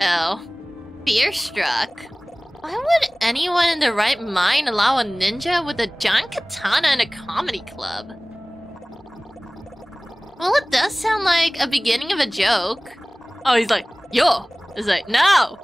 Oh. Fear struck. Why would anyone in their right mind allow a ninja with a giant katana in a comedy club? Well, it does sound like a beginning of a joke. Oh, he's like, yo. It's like, no.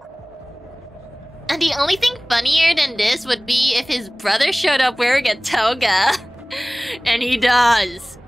And the only thing funnier than this would be if his brother showed up wearing a toga. and he does.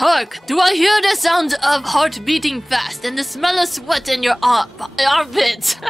Hark! Do I hear the sound of heart beating fast and the smell of sweat in your ar- armpits?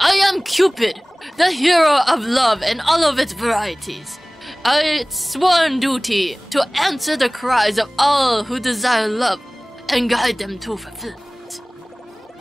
I am Cupid, the hero of love in all of its varieties. It's sworn duty to answer the cries of all who desire love and guide them to fulfillment.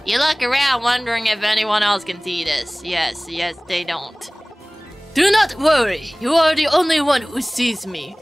You look around wondering if anyone else can see this. Yes, yes, they don't. Do not worry, you are the only one who sees me.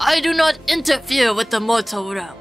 I do not interfere with the mortal realm.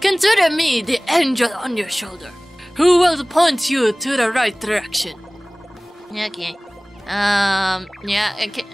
Consider me the angel on your shoulder, who will point you to the right direction. Okay. Um, yeah, okay.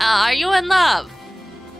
Uh, are you in love?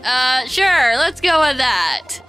Uh, sure, let's go with that.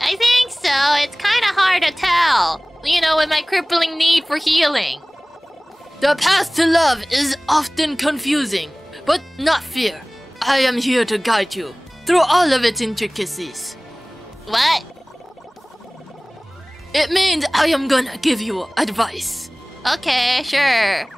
I think so. It's kind of hard to tell. You know, with my crippling need for healing. The path to love is often confusing, but not fear. I am here to guide you through all of its intricacies. What? It means I am gonna give you advice. Okay, sure.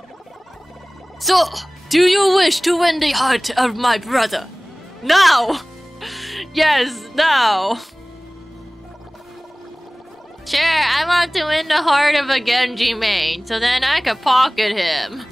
So, do you wish to win the heart of my brother? Now! Yes, no. Sure, I want to win the heart of a Genji main, so then I could pocket him.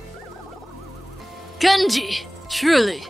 Genji, truly.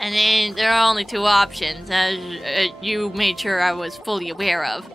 And then there are only two options, as uh, you made sure I was fully aware of.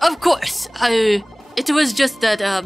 Of course, I. It was just that, uh.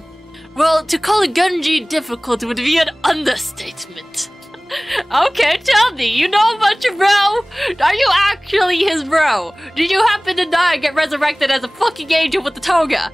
Well, to call a Genji difficult would be an understatement. okay, tell me, you know about your bro? Are you actually his bro? Did you happen to die and get resurrected as a fucking angel with the toga?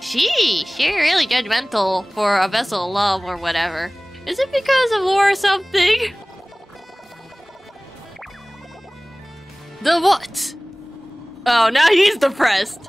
She, she really judgmental for a vessel of love or whatever. Is it because of lore or something? The what? Oh, now he's depressed.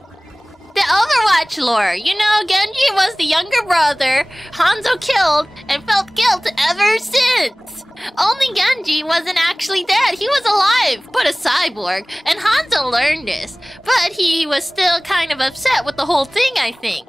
The Overwatch lore. You know, Genji was the younger brother Hanzo killed and felt guilt ever since. Only Genji wasn't actually dead. He was alive, but a cyborg. And Hanzo learned this. But he was still kind of upset with the whole thing, I think.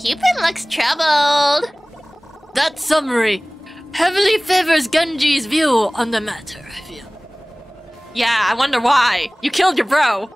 Cupid looks troubled. That summary heavily favors Genji's view on the matter. Yeah, I wonder why. You killed your bro.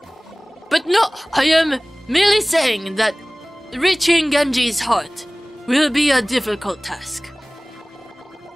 But no, I am merely saying that reaching Genji's heart will be a difficult task.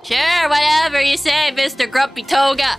Sure, whatever you say, Mr. Grumpy Toga.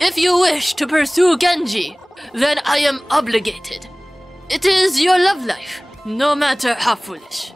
If you wish to pursue Genji, then I am obligated. It is your love life, no matter how foolish.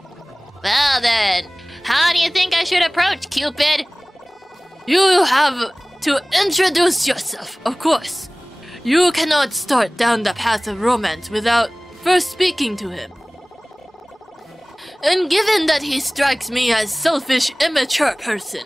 Well then, how do you think I should approach Cupid? You have to introduce yourself, of course. You cannot start down the path of romance without first speaking to him. And given that he strikes me as selfish, immature person,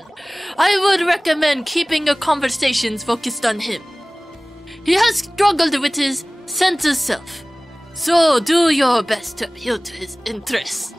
I would recommend keeping your conversations focused on him. He has struggled with his sense of self, so do your best to appeal to his interests.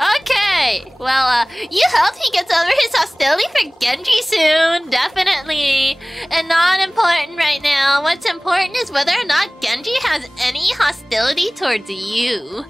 Okay, well, uh, you hope he gets over his hostility for Genji soon, definitely. And not important right now. What's important is whether or not Genji has any hostility towards you.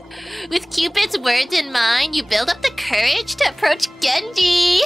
With Cupid's words in mind, you build up the courage to approach Genji.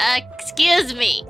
Excuse me.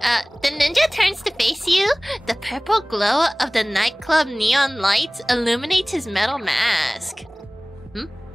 Uh, the ninja turns to face you. The purple glow of the nightclub neon lights illuminates his metal mask.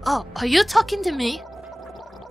Oh, are you talking to me?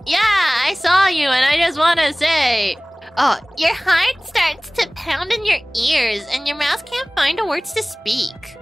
Yeah, I saw you and I just want to say. Oh, your heart starts to pound in your ears and your mouth can't find the words to speak.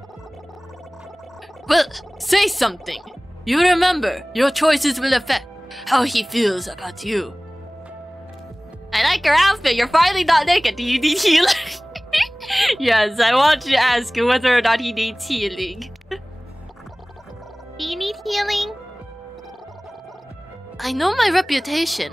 Well, say something. You remember, your choices will affect how he feels about you. I like your outfit. You're finally not naked. Do you need healing? yes, I want to ask whether or not he needs healing. Do you need healing? I know my reputation.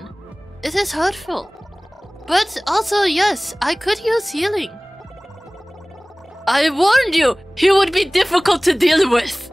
It is hurtful. But also, yes, I could use healing. I warned you he would be difficult to deal with.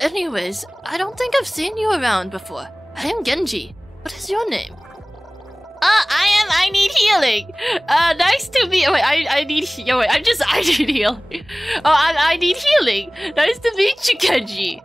Anyways, I don't think I've seen you around before. I am Genji. What is your name? Uh, I am. I need healing. Uh, nice to meet. Wait, I I need. he- Wait, I'm just. I need healing. Oh, I I need healing. Nice to meet you, Genji.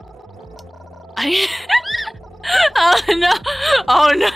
I. oh no! Oh no!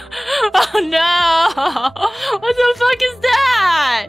Oh no! What the fuck is that?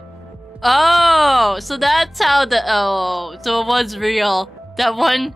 Oh, so that's how the. Oh, so it was real. That one.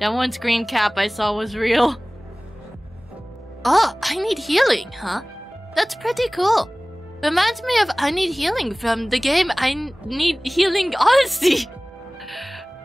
That one screen cap I saw was real. Oh, I need healing, huh? That's pretty cool. Reminds me of I Need Healing from the game I Need Healing Odyssey.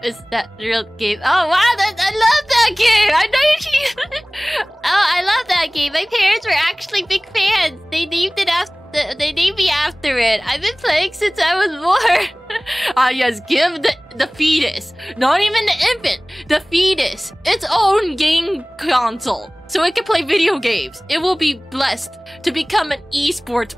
Is that real game? Oh wow, that, I love that game! I know you. oh, I love that game. My parents were actually big fans. They named it after. They named me after it. I've been playing since I was born. Ah, yes, give the, the fetus, not even the infant, the fetus, its own game console so it can play video games. It will be blessed to become an esports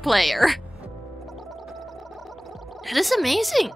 player. That is amazing.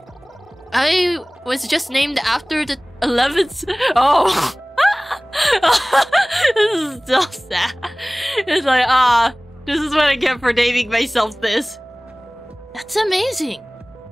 I was just named after the 11th. Oh. this is so sad. It's like, ah, this is what I get for naming myself this. That's amazing.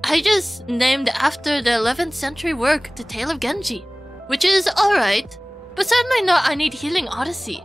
I just named after the 11th century work, The Tale of Genji, which is alright, but certainly not I Need Healing Odyssey.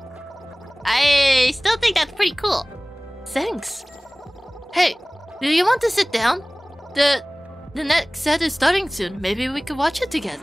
I still think that's pretty cool. Thanks. Hey, do you want to sit down? The the next set is starting soon. Maybe we could watch it together.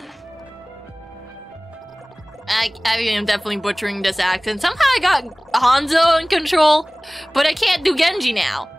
I, I am definitely butchering this accent. Somehow I got Hanzo in control, but I can't do Genji now.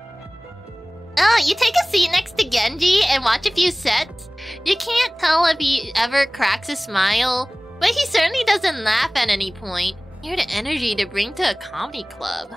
Oh, you take a seat next to Genji and watch a few sets. You can't tell if he ever cracks a smile, but he certainly doesn't laugh at any point. You're the energy to bring to a comedy club.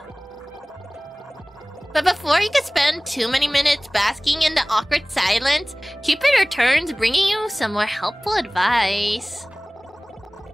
But before you can spend too many minutes basking in the awkward silence, Cupid returns bringing you some more helpful advice.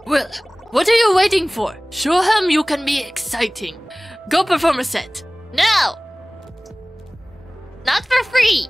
Well, what are you waiting for? Show him you can be exciting. Go perform a set. No! Not for free!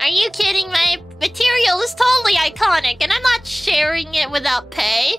Are you kidding? My material is totally iconic and I'm not sharing it without pay.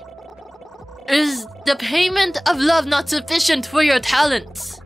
Is the payment of love not sufficient for your talents?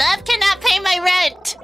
Love cannot pay my rent.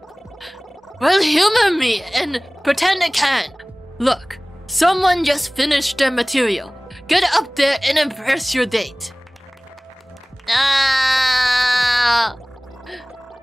Well, humor me and pretend it can. Look, someone just finished their material. Get up there and impress your date. Uh,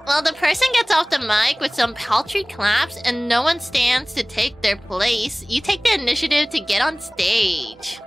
well, the person gets off the mic with some paltry claps and no one stands to take their place. You take the initiative to get on stage.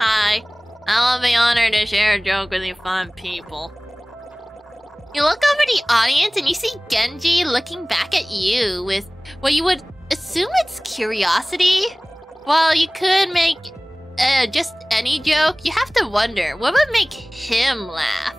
Hi, I'll be honored to share a joke with you fun people. You look over the audience and you see Genji looking back at you with what you would assume it's curiosity. While you could make uh, just any joke, you have to wonder what would make him laugh.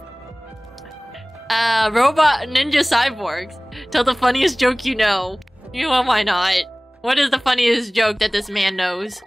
Uh, robot ninja cyborgs. Tell the funniest joke you know. You know, why not? What is the funniest joke that this man knows?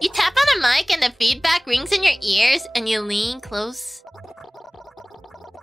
You tap on a mic and the feedback rings in your ears and you lean close.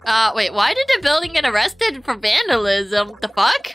Uh, wait, why did the building get arrested for vandalism? The fuck?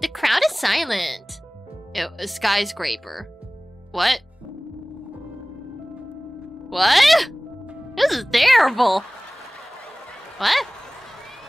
The crowd is silent. A skyscraper. What? What? This is terrible. What?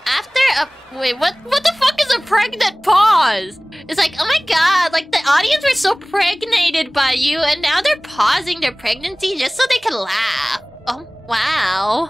After a Wait, what? What the fuck is a pregnant pause? It's like, oh my god, like the audience were so pregnated by you and now they're pausing their pregnancy just so they can laugh. Oh, wow.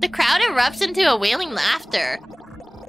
The crowd erupts into a wailing laughter.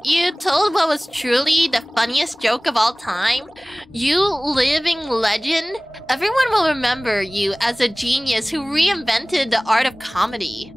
You told what was truly the funniest joke of all time. You living legend. Everyone will remember you as a genius who reinvented the art of comedy.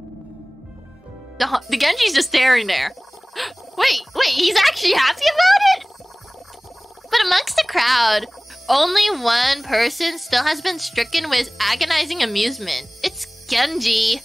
The, the Genji's just staring there. Wait, wait, he's actually happy about it? But amongst the crowd, only one person still has been stricken with agonizing amusement. It's Genji.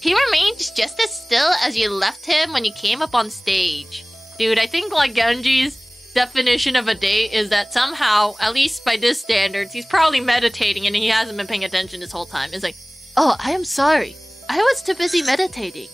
He remains just as still as you left him when you came up on stage. Dude, I think like Genji's definition of a date is that somehow, at least by this standards, he's probably meditating and he hasn't been paying attention this whole time. It's like, oh, I am sorry. I was too busy meditating.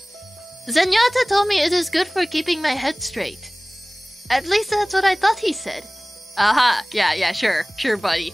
Zenyatta told me it is good for keeping my head straight. At least that's what I thought he said. Uh-huh. Yeah, yeah, sure. Sure, buddy.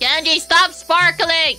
Genji, stop sparkling!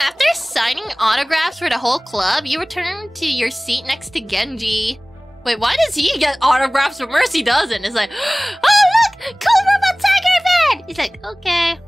After signing autographs for the whole club, you return to your seat next to Genji. Wait, why does he get autographs but Mercy doesn't? It's like, oh look, cool robot tiger man! He's like, okay.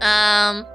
Um,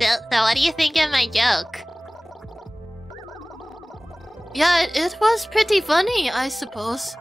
so, so what do you think of my joke? Yeah, it, it was pretty funny, I suppose.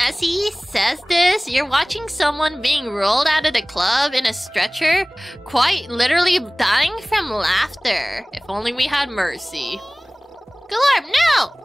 As he says this, you're watching someone being rolled out of the club in a stretcher, quite literally dying from laughter. If only we had mercy. Galorm, no!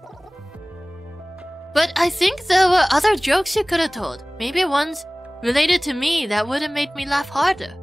But I think there were other jokes you could have told. Maybe ones related to me that would have made me laugh harder.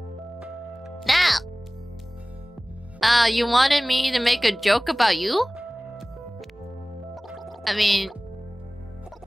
Now! Uh, you wanted me to make a joke about you? I mean,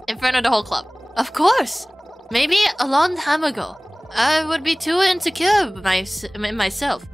in front of the whole club. Of course! Maybe a long time ago, I would be too insecure my, myself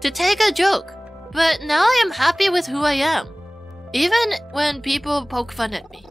to take a joke. But now I am happy with who I am. Even when people poke fun at me.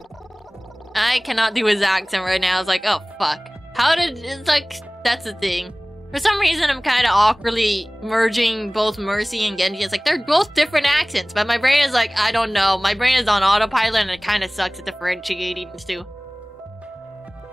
I cannot do his accent right now. It's like, oh fuck. How did it's like that's the thing. For some reason I'm kinda awkwardly merging both Mercy and Genji. It's like they're both different accents, but my brain is like, I don't know. My brain is on autopilot and it kinda sucks at differentiating the two.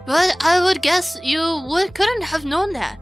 But I would guess you would couldn't have known that.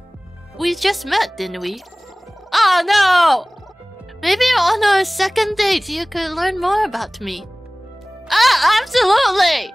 We just met, didn't we? Oh no! Maybe on our second date you could learn more about me. Ah, absolutely!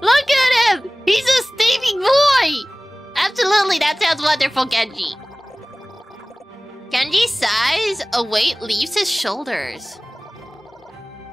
Look at him! He's a steaming boy! Absolutely, that sounds wonderful, Genji. Genji sighs, a weight leaves his shoulders.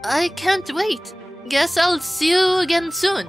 I can't wait. Guess I'll see you again soon.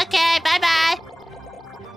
Okay, bye bye.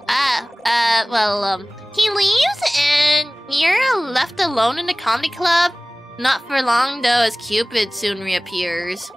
Uh, uh, well, um, he leaves and you're left alone in the comedy club. Not for long though, as Cupid soon reappears.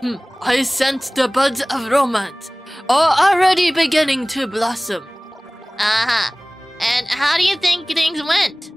Hmm, I sense the buds of romance are already beginning to blossom. Uh-huh. And how do you think things went?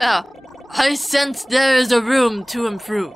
Oh, I sense there is a room to improve.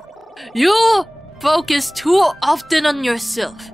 You focus too often on yourself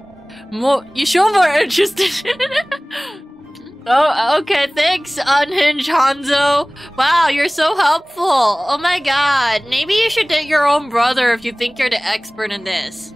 more. You show more interest. oh, okay. Thanks, Unhinged Hanzo. Wow, you're so helpful. Oh my god. Maybe you should date your own brother if you think you're the expert in this.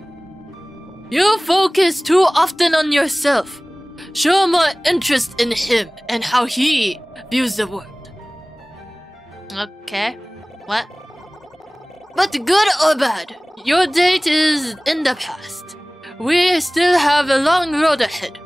You focus too often on yourself. Show more interest in him and how he views the world. Okay. What? But good or bad, your date is in the past. We still have a long road ahead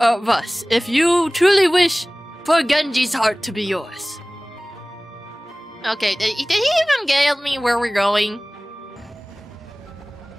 of us if you truly wish for Genji's heart to be yours. Okay, did, he even get me where we're going?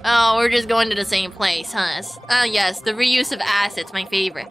Oh, we're just going to the same place, huh? Oh yes, the reuse of assets, my favorite.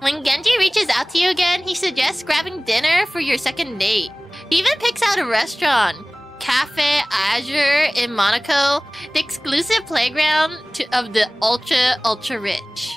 When Genji reaches out to you again, he suggests grabbing dinner for your second date. He even picks out a restaurant. Cafe Azure in Monaco, the exclusive playground to, of the ultra, ultra rich.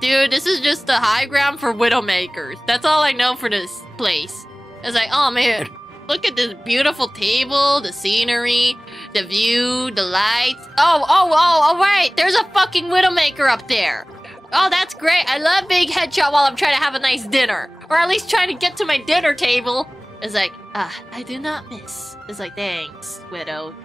Dude, this is just the high ground for Widowmakers. That's all I know for this place. It's like, oh man, look at this beautiful table, the scenery, the view, the lights. Oh, oh, oh, oh, right, there's a fucking Widowmaker up there. Oh, that's great. I love being headshot while I'm trying to have a nice dinner. Or at least trying to get to my dinner table. It's like, ah, I do not miss. It's like, thanks, Widow.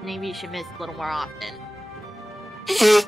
Maybe you should miss a little more often.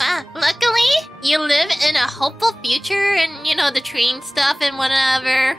ah, luckily, you live in a hopeful future and, you know, the train stuff and whatever.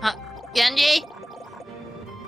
Huh, Genji?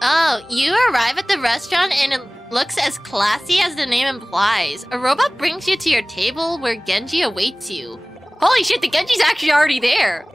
Oh, you arrive at the restaurant and it looks as classy as the name implies. A robot brings you to your table where Genji awaits you. Holy shit, the Genji's actually already there!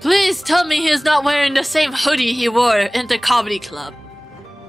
Please tell me he is not wearing the same hoodie he wore in the comedy club.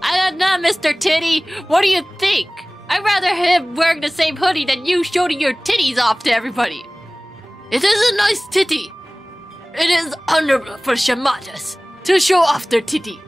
I don't know, Mr. Titty. What do you think? I'd rather him wearing the same hoodie than you showing your titties off to everybody. It is a nice titty. It is honorable for Shimadas to show off their titty.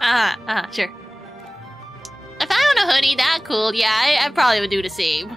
Ah, uh, ah, uh, sure. If I own a hoodie that cool, yeah, I, I probably would do the same.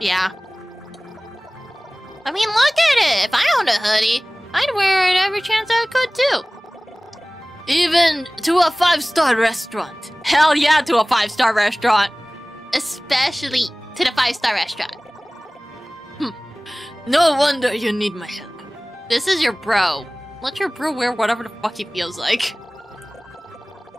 Yeah. I mean, look at it. If I owned a hoodie, I'd wear it every chance I could too. Even to a five star restaurant. Hell yeah, to a five star restaurant. Especially to the five star restaurant. Hmm. No wonder you need my help. This is your bro. Let your bro wear whatever the fuck he feels like.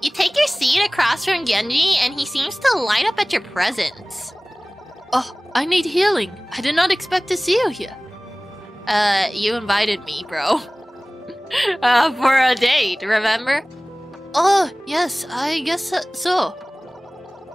You take your seat across from Genji, and he seems to light up at your presence. Oh, I need healing. I did not expect to see you here. Uh, you invited me, bro. uh, for a date, remember? Oh, yes, I guess so-.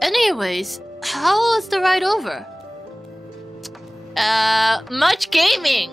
Anyways, how was the ride over? Uh, much gaming.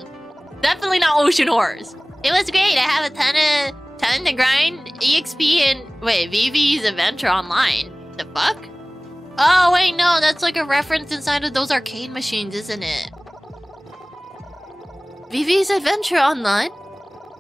Definitely not Ocean Horrors. It was great. I have a ton of ton to grind. EXP and wait, Vivi's Adventure Online. The fuck? Oh wait, no, that's like a reference inside of those arcade machines, isn't it? Vivi's Adventure Online?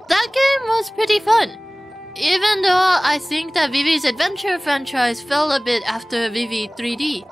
That game was pretty fun. Even though I think that Vivi's Adventure franchise fell a bit after Vivi 3D.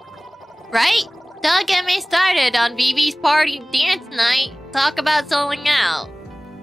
Right? Don't get me started on Vivi's party dance night. Talk about selling out.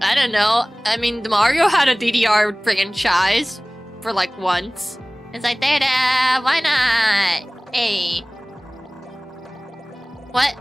I don't know. I mean, Mario had a DDR franchise for like once. It's like, da why not? Hey. What?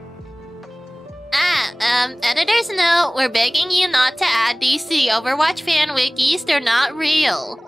Ah, um, editor's note, we're begging you not to add these to the Overwatch fan wikis. They're not real.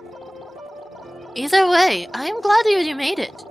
Either way, I am glad that you made it.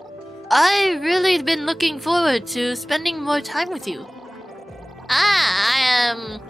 I really been looking forward to spending more time with you. Ah, I um.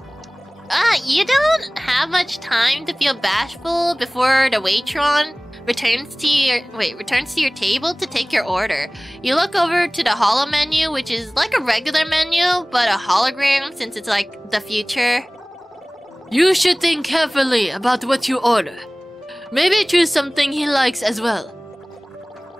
Ah, you don't have much time to feel bashful before the waitron returns to your wait returns to your table to take your order. You look over to the holo menu, which is like a regular menu but a hologram since it's like the future. You should think carefully about what you order. Maybe choose something he likes as well.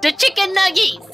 The chicken nuggies.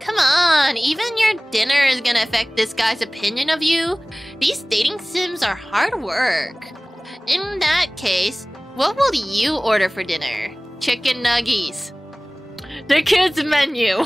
Come on, even your dinner is gonna affect this guy's opinion of you. These dating sims are hard work. In that case, what will you order for dinner? Chicken nuggies. The kids menu.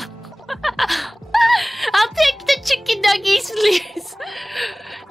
I'll take the chicken nuggies, please.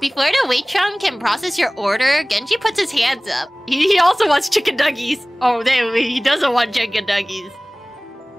Before the waitron can process your order, Genji puts his hands up. He, he also wants chicken nuggies. Oh, he doesn't want chicken nuggies.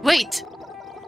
Wait,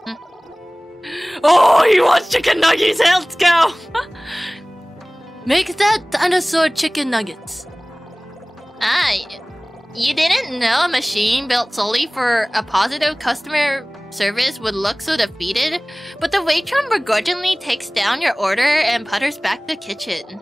Oh, he wants chicken nuggies. Let's go. make that dinosaur chicken nuggets. Ah, you didn't know a machine built solely for a positive customer service would look so defeated, but the waitron begrudgingly takes down your order and putters back the kitchen.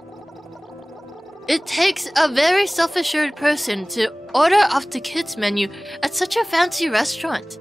It takes a very self-assured person to order off the kids menu at such a fancy restaurant.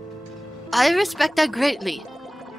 I respect that greatly.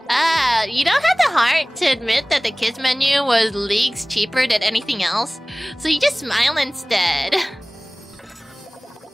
Ah, you don't have the heart to admit that the kids menu was leagues cheaper than anything else, so you just smile instead.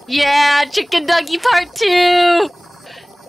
Yeah, chicken doggy part two!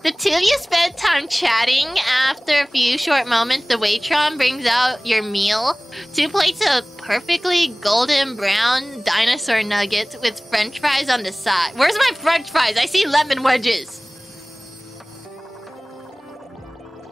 The two of you spend time chatting. After a few short moments, the waitron brings out your meal. Two plates of perfectly golden brown dinosaur nuggets with french fries on the side. Where's my french fries? I see lemon wedges.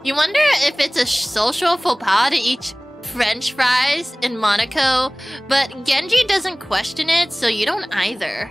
You wonder if it's a social faux pas to eat french fries in Monaco, but Genji doesn't question it, so you don't either.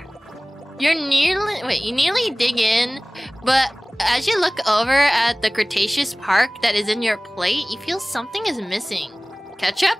You're nearly wait, you nearly dig in, but as you look over at the Cretaceous Park that is in your plate, you feel something is missing. Ketchup?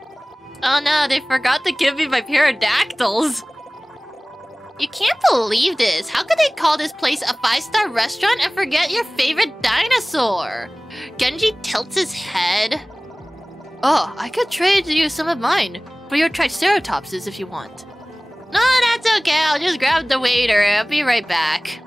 Oh no, they forgot to give me my pterodactyls. You can't believe this. How could they call this place a five-star restaurant and forget your favorite dinosaur? Genji tilts his head. Oh, I could trade you some of mine for your Triceratopses if you want. No, that's okay. I'll just grab the waiter. I'll be right back.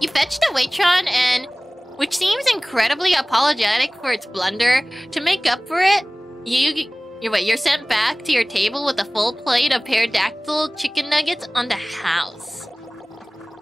You fetch the waitron and, which seems incredibly apologetic for its blunder, to make up for it, you you wait, you're sent back to your table with a full plate of pterodactyl chicken nuggets on the house.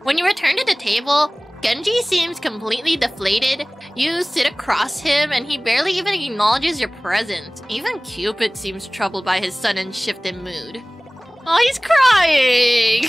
When you return to the table, Genji seems completely deflated. You sit across him and he barely even acknowledges your presence. Even Cupid seems troubled by his sudden shift in mood. Oh, he's crying!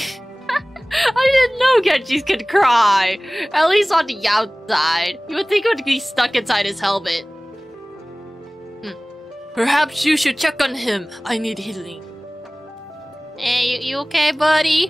I didn't know Genjis could cry. At least on the outside. You would think it would be stuck inside his helmet. Hmm. Perhaps you should check on him. I need healing. Hey, you, you okay, buddy?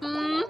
Hmm?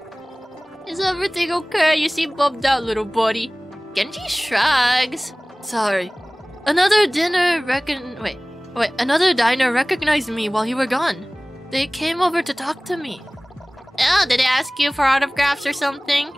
Is everything okay? You seem bummed out, little buddy. Genji shrugs. Sorry. Another dinner recon- wait, wait, another diner recognized me while you were gone. They came over to talk to me. Oh, did they ask you for autographs or something?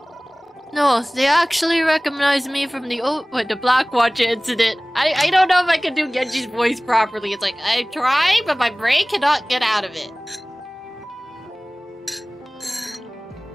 No, they actually recognized me from the oh, wait, the Blackwatch incident. I, I don't know if I can do Genji's voice properly. It's like, I try, but my brain cannot get out of it.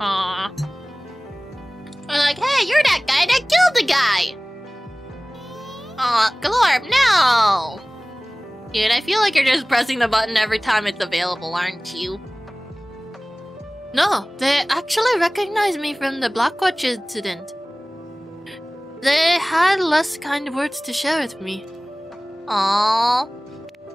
Aww. I'm like, hey, you're that guy that killed the guy! Aw, Glorp, no! Dude, I feel like you're just pressing the button every time it's available, aren't you? No, they actually recognized me from the Blackwatch incident. They had less kind words to share with me. Aww.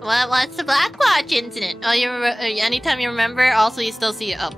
What, what's the Blackwatch incident? Oh, you uh, anytime you remember, also you still see it up.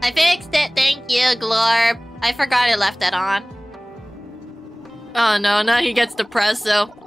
I fixed it, thank you, Glorb. I forgot I left that on. Oh no, now he gets depressed though.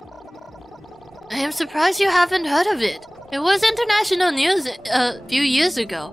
I am surprised you haven't heard of it. It was international news a few years ago.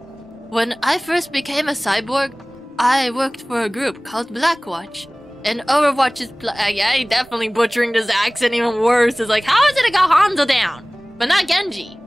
When I first became a cyborg, I worked for a group called Blackwatch. And Overwatch's pl- uh, yeah, he definitely butchering this accent even worse. It's like, how is it I got Hanzo down? But not Genji.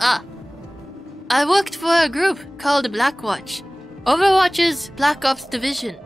Ah. I worked for a group called Blackwatch. Overwatch's Black Ops division.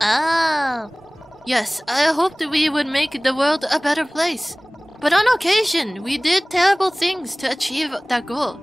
Oh. Yes, I hoped we would make the world a better place. But on occasion, we did terrible things to achieve that goal.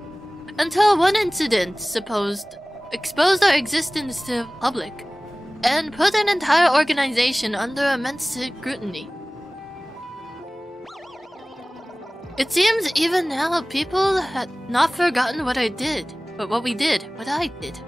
Until one incident supposed exposed our existence to the public and put an entire organization under immense scrutiny. It seems even now people had not forgotten what I did, but what we did, what I did.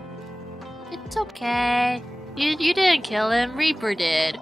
It's okay. You, you didn't kill him, Reaper did.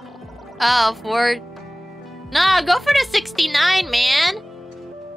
Oh, for... Nah, go for the 69, man!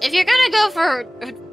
If you're gonna go for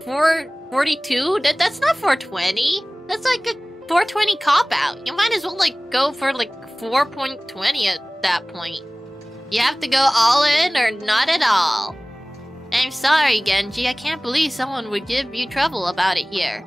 442, that, that's not 420. That's like a 420 cop-out. You might as well, like, go for, like, 4.20 at that point. You have to go all in or not at all. I'm sorry, Genji. I can't believe someone would give you trouble about it here.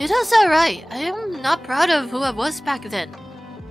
It is alright. I am not proud of who I was back then.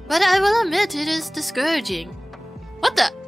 But I will admit it is discouraging. What the?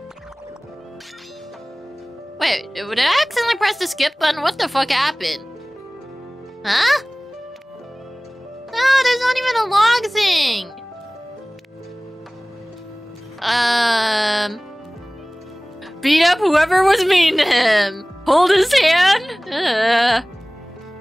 Wait, did I accidentally press the skip button? What the fuck happened? Huh? No, there's not even a log thing. Um... Beat up whoever was mean to him. Hold his hand. Uh...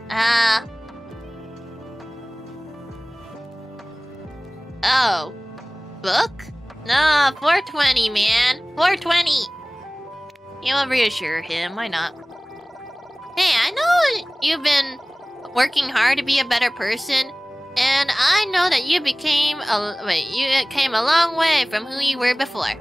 Uh... Oh. Book? No, 420, man. 420. You will reassure him. Why not? Hey, I know you've been working hard to be a better person, and I know that you became a wait. You came a long way from who you were before.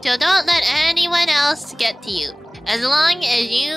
So don't let anyone else get to you. As long as you,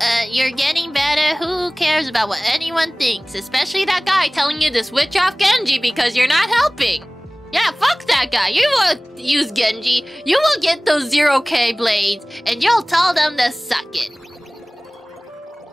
uh, you're getting better, who cares about what anyone thinks? Especially that guy telling you to switch off Genji because you're not helping. Yeah, fuck that guy. You won't use Genji. You will get those 0k blades, and you'll tell them to suck it.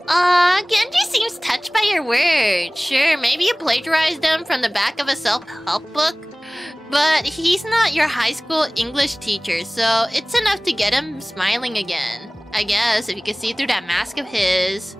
Uh, Genji seems touched by your words. Sure, maybe you plagiarized them from the back of a self-help book. But he's not your high school English teacher, so it's enough to get him smiling again. I guess, if you can see through that mask of his.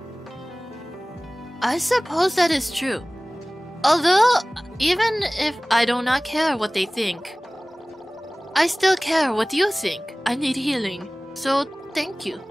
I suppose that is true. Although, even if I do not care what they think, I still care what you think. I need healing, so thank you.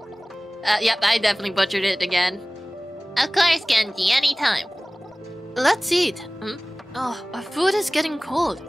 Uh, yep, I definitely butchered it again. Of course, Genji, anytime. Let's eat. Hmm? Oh, our food is getting cold.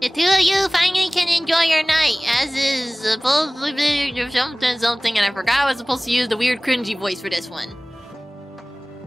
The two of you finally can enjoy your night, as is supposed to be something something, and I forgot I was supposed to use the weird cringy voice for this one.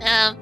Um,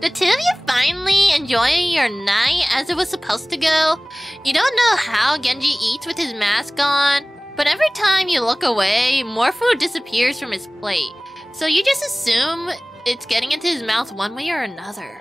the two of you finally enjoying your night as it was supposed to go? You don't know how Genji eats with his mask on, but every time you look away, more food disappears from his plate. So you just assume it's getting into his mouth one way or another.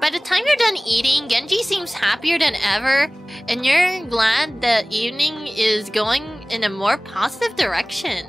By the time you're done eating, Genji seems happier than ever, and you're glad the evening is going in a more positive direction.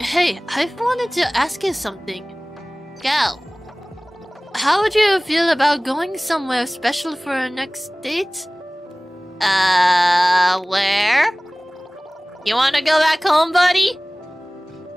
Hey, I wanted to ask you something. Go. How would you feel about going somewhere special for our next date? Uh, where? You want to go back home, buddy?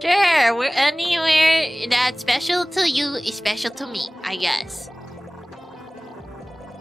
Sure, we're anywhere that's special to you is special to me, I guess.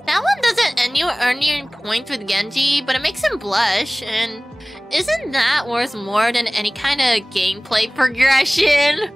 That one doesn't earn you points with Genji, but it makes him blush, and isn't that worth more than any kind of gameplay progression?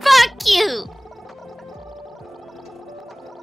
Fuck you!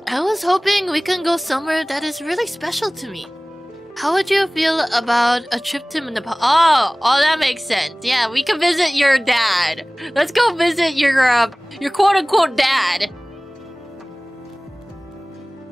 I was hoping we can go somewhere that is really special to me. How would you feel about a trip to Nepal? Oh, oh, that makes sense. Yeah, we can visit your dad. Let's go visit your, uh, your quote-unquote dad.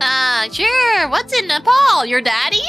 Uh, sure. What's in Nepal? Your daddy?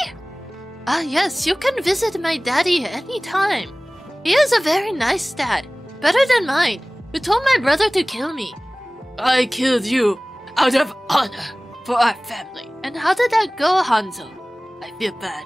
Ah, yes, you can visit my daddy anytime. He is a very nice dad, better than mine, who told my brother to kill me. I killed you out of honor for our family. And how did that go, Hanzo? I feel bad.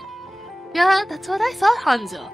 Yeah, that's what I thought, Hanzo.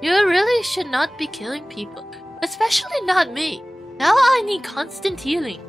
You really should not be killing people, especially not me. Now I need constant healing.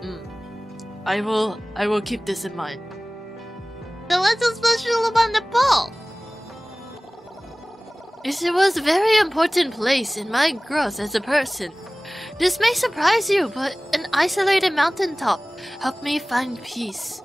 Hmm. I will. I will keep this in mind. So what's so special about Nepal? It was a very important place in my growth as a person. This may surprise you, but an isolated mountaintop helped me find peace.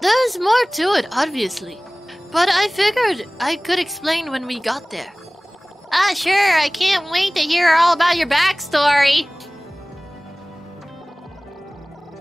There's more to it, obviously, but I figured I could explain when we got there. Ah, sure, I can't wait to hear all about your backstory.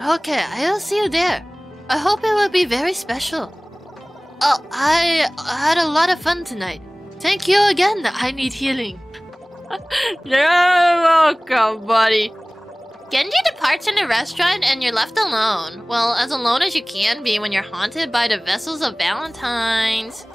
Okay, I'll see you there. I hope it will be very special. Oh, I had a lot of fun tonight. Thank you again. I need healing. You're welcome, buddy. Genji departs from the restaurant and you're left alone. Well, as alone as you can be when you're haunted by the vessels of Valentine's.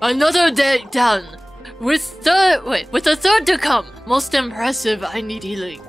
Another day done. With third wait, with a third to come. Most impressive, I need healing.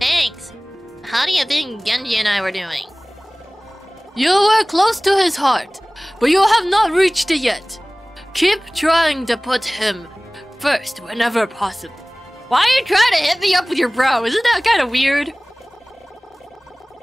Thanks. How do you think Genji and I were doing? You were close to his heart, but you have not reached it yet. Keep trying to put him first whenever possible. Why are you trying to hit me up with your bro? Isn't that kind of weird?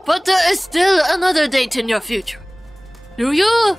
But there is still another date in your future. Do you?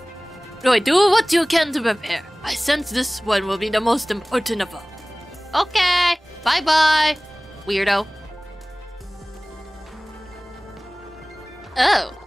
Wait, do what you can to prepare. I sense this one will be the most important of all. Okay, bye bye, weirdo. Oh.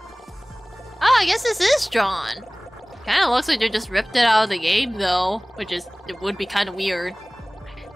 Oh, I guess this is drawn. Kind of looks like they just ripped it out of the game, though, which is it would be kind of weird.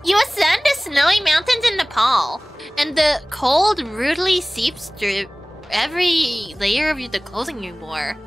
You ascend the snowy mountains in Nepal, and the cold rudely seeps through every layer of the clothing you wore.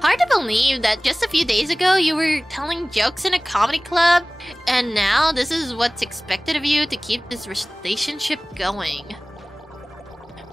Hard to believe that just a few days ago you were telling jokes in a comedy club, and now this is what's expected of you to keep this relationship going.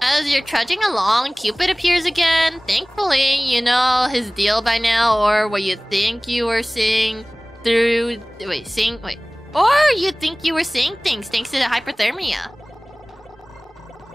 As you're trudging along, Cupid appears again. Thankfully, you know his deal by now, or what you think you were seeing through. Wait, seeing. Wait. Or you think you were seeing things thanks to the hypothermia.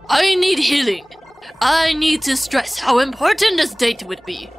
I need healing. I need to stress how important this date would be.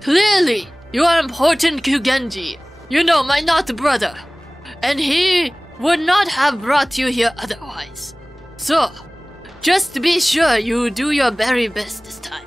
Clearly, you are important to Genji. You know my not brother. And he would not have brought you here otherwise. So, just be sure you do your very best this time.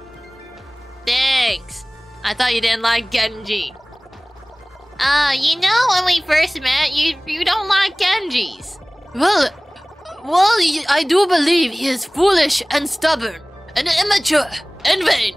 Thanks. I thought you didn't like Genji. Uh, you know when we first met, you you don't like Genjis. Well, well, I do believe he is foolish and stubborn and immature and vain.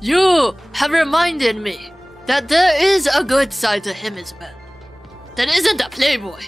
You have reminded me that there is a good side to him as well. That isn't a playboy.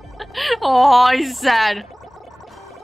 oh, he's sad.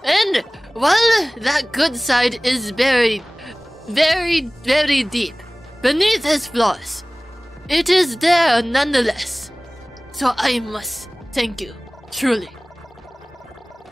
And well, that good side is buried very, very deep beneath his flaws. It is there nonetheless. So I must thank you, truly.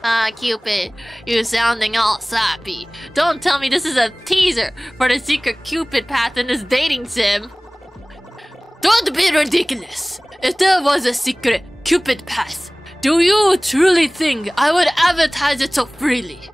Ah, Cupid, you're sounding all sappy. Don't tell me this is a teaser for the secret Cupid path in this dating sim. Don't be ridiculous. If there was a secret Cupid path, do you truly think I would advertise it so freely?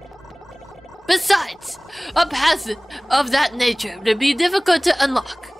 Besides, a path of that nature would be difficult to unlock.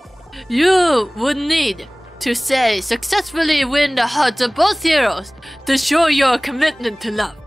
You would need to say successfully win the hearts of both heroes to show your commitment to love.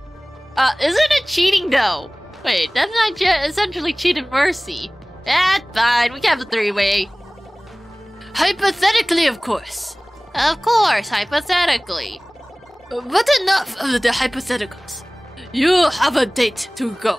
Uh, isn't it cheating though? Wait, that's not essentially cheated mercy. That's fine. We can have a three-way. Hypothetically, of course. Of course, hypothetically. But enough of the hypotheticals. You have a date to go.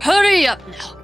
Hurry up now.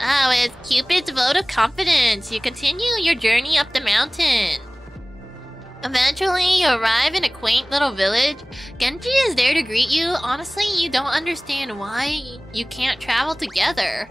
Oh, it's Cupid's vote of confidence. You continue your journey up the mountain. Eventually, you arrive in a quaint little village. Genji is there to greet you. Honestly, you don't understand why you can't travel together.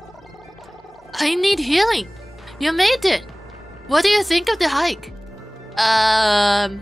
I need healing. You made it. What do you think of the hike? Um,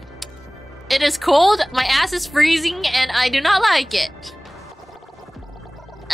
it is cold, my ass is freezing, and I do not like it.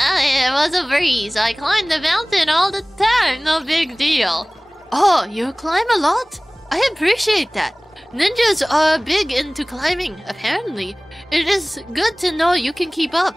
It was a breeze. I climbed the mountain all the time, no big deal. Oh, you climb a lot? I appreciate that. Ninjas are big into climbing, apparently. It is good to know you can keep up.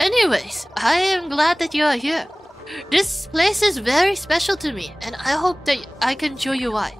Anyways, I am glad that you are here. This place is very special to me, and I hope that I can show you why.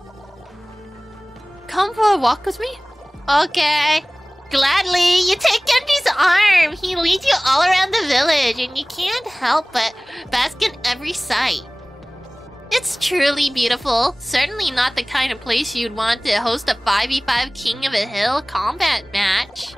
Come for a walk with me? Okay. Gladly, you take Genji's arm. He leads you all around the village, and you can't help but bask in every sight. It's truly beautiful. Certainly not the kind of place you'd want to host a 5v5 King of a Hill combat match.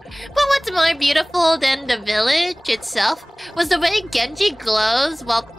But what's more beautiful than the village itself was the way Genji glows while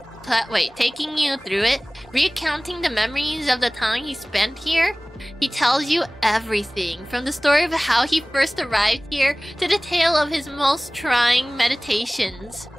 wait, taking you through it, recounting the memories of the time he spent here. He tells you everything, from the story of how he first arrived here to the tale of his most trying meditations.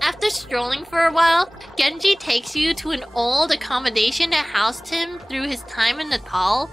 After strolling for a while, Genji takes you to an old accommodation that housed him through his time in Natal.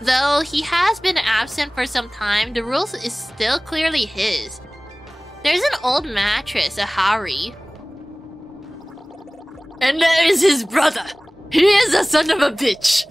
Though he has been absent for some time, the rules is still clearly his. There's an old mattress, a Hari. And there is his brother. He is a son of a bitch.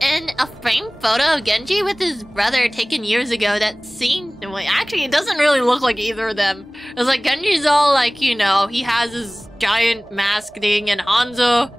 and a framed photo of Genji with his brother taken years ago that seemed well, actually it doesn't really look like either of them. It's like Genji's all like, you know, he has his giant mask thing and Hanzo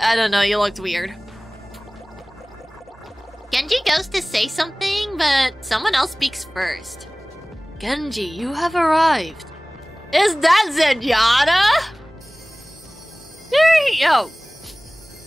I don't know, he looked weird. Genji goes to say something, but someone else speaks first. Genji, you have arrived. Is that Zenyatta? There you oh, go.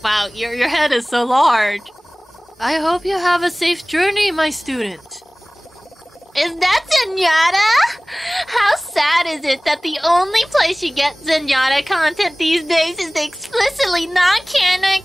Wow, your, your head is so large. I hope you have a safe journey, my student. Is that Zenyatta? How sad is it that the only place you get Zenyatta content these days is the explicitly non-canon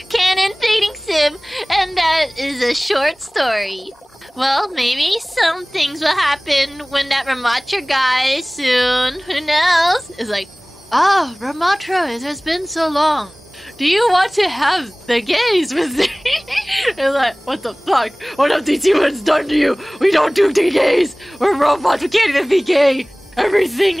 canon dating sim, and that is a short story. Well, maybe some things will happen when that Ramattra guy soon. Who knows? It's like, ah, oh, Ramattra, it has been so long do you want to have the gays with me? it's like, what the fuck? What have these humans done to you? We don't do the gays! We're robots, we can't even be gay! Everything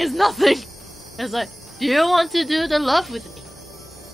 is nothing! It's like, do you want to do the love with me?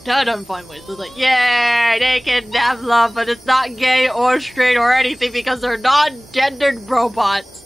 That I'm fine with. It's like, yeah, they can have love, but it's not gay or straight or anything because they're non-gendered robots.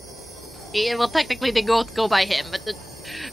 Yeah, well, technically they both go by him, but the...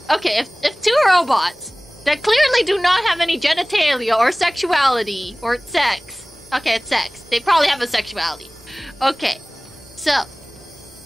Okay, if, if two robots that clearly do not have any genitalia or sexuality or sex. Okay, it's sex. They probably have a sexuality. Okay, so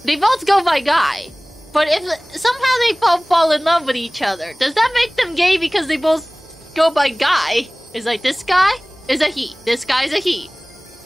they both go by guy. But if somehow they fall, fall in love with each other, does that make them gay because they both go by guy? Is like this guy is a he, this guy's a he.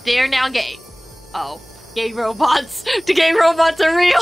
They're now gay. Oh, gay robots. the gay robots are real.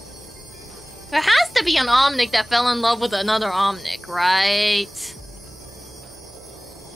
There has to be an Omnic that fell in love with another Omnic, right?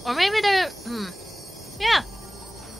Or maybe there... Hmm. Yeah.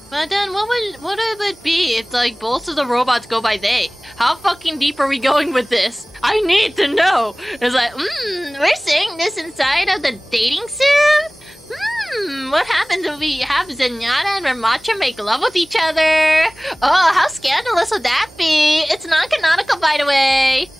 But then what would what would it be if like both of the robots go by they? How fucking deep are we going with this? I need to know. It's like, hmm, we're saying this inside of the dating sim? Hmm, what happens if we have Zenyatta and Ramattra make love with each other? Oh, how scandalous would that be? It's non-canonical, by the way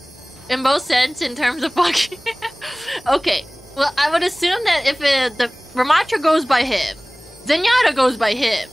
in both sense in terms of fucking. okay, well, I would assume that if it, the Ramattra goes by him, Zenyatta goes by him,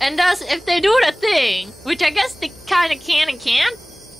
and thus if they do the thing, which I guess they kind of can and can,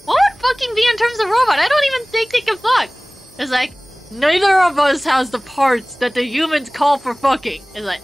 what would fucking be in terms of robot? I don't even think they can fuck. It's like neither of us has the parts that the humans call for fucking. It's like,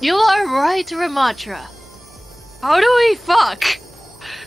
you are right, Ramattra. How do we fuck?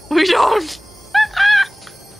We don't.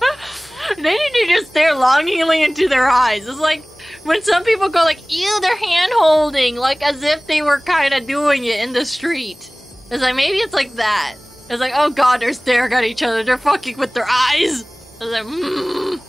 they need to just stare longingly into their eyes. It's like, when some people go like, ew, they're hand holding, like as if they were kind of doing it in the street. It's like, maybe it's like that. It's like, oh god, they're staring at each other, they're fucking with their eyes. It's like, mm.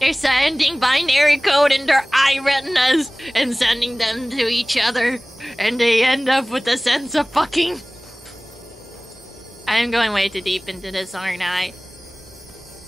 They're sending binary code in their eye retinas and sending them to each other, and they end up with a sense of fucking. I'm going way too deep into this, aren't I?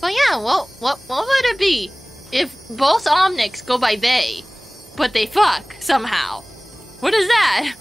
But yeah, what what what would it be if both Omnics go by they, but they fuck somehow? What is that?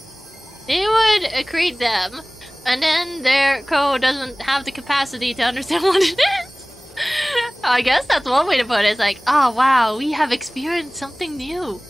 It would accrete them, and then their code doesn't have the capacity to understand what it is. I guess that's one way to put it. It's like, oh wow, we have experienced something new.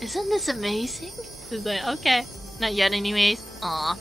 Isn't this amazing? It's like, okay. Not yet anyways. Aw.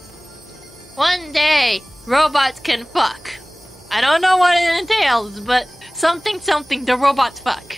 One day, robots can fuck. I don't know what it entails, but something something the robots fuck.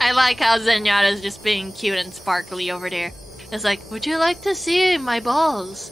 I like how Zenyatta's just being cute and sparkly over there. It's like, would you like to see my balls?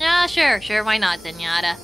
Yeah, sure, sure, why not, Zenyatta?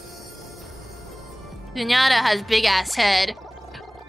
Zenyatta has big ass head.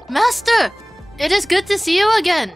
Master! It is good to see you again.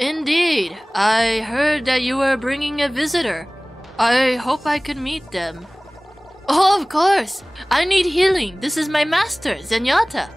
Indeed, I heard that you were bringing a visitor. I hope I could meet them. Oh, of course. I need healing. This is my master, Zenyatta.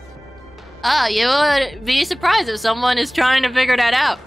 Ah, you would be surprised if someone is trying to figure that out.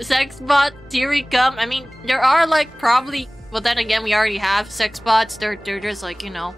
Sex bot, theory come. I mean, there are like probably. Well, then again, we already have sex bots. They're they're just like you know.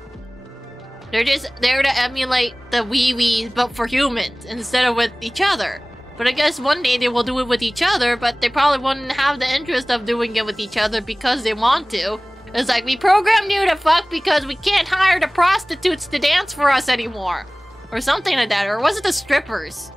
They're just there to emulate the wee wee, but for humans instead of with each other. But I guess one day they will do it with each other, but they probably wouldn't have the interest of doing it with each other because they want to. It's like, we programmed you to fuck because we can't hire the prostitutes to dance for us anymore. Or something like that. Or was it the strippers?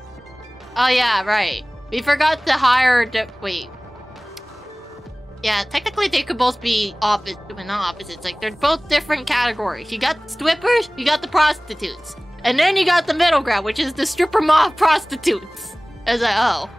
Oh yeah, right. We forgot to hire the- wait. Yeah, technically they could both be opposite, well, not opposites, like they're both different categories. You got strippers, you got the prostitutes. And then you got the middle ground, which is the stripper mob prostitutes. As I like, oh.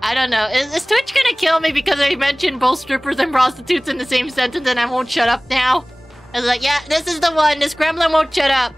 I don't know. Is, is Twitch gonna kill me because I mentioned both strippers and prostitutes in the same sentence and I won't shut up now? I was like, yeah, this is the one. This gremlin won't shut up.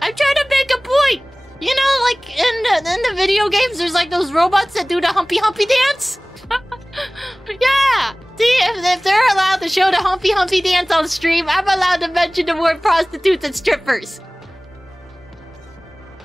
I'm trying to make a point. You know, like in the, in the video games, there's like those robots that do the humpy humpy dance. yeah. See, if, if they're allowed to show the humpy humpy dance on stream, I'm allowed to mention the word prostitutes and strippers.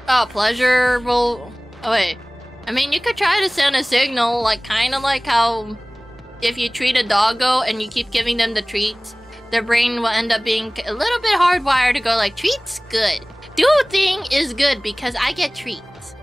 Oh, pleasurable. Oh, wait. I mean, you could try to send a signal, like kind of like how if you treat a doggo and you keep giving them the treats, their brain will end up being a little bit hardwired to go like, treats good. Do thing is good because I get treats.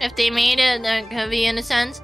If they made it that heavy in a sense.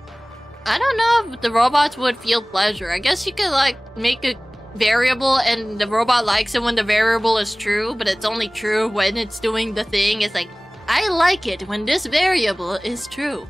I don't know if the robots would feel pleasure. I guess you could like make a variable and the robot likes it when the variable is true, but it's only true when it's doing the thing. It's like, I like it when this variable is true.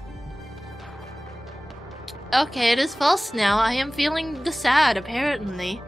Okay, it is false now. I am feeling the sad, apparently.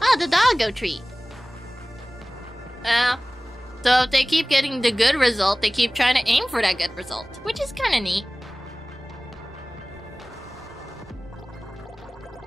Ah, the doggo treat. Uh, so if they keep getting the good result, they keep trying to aim for that good result, which is kind of neat.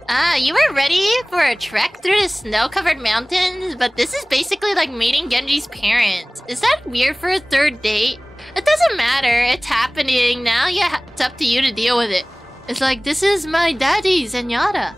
Ah, you were ready for a trek through the snow-covered mountains, but this is basically like meeting Genji's parents. Is that weird for a third date? It doesn't matter, it's happening now, yeah, it's up to you to deal with it. It's like, this is my daddy, Zenyatta.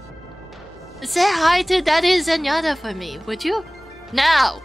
Say hi to daddy Zenyatta for me, would you? No!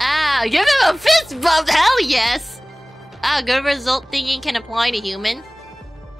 Ah, give him a fist bump, hell yes! Ah, good result thinking can apply to human.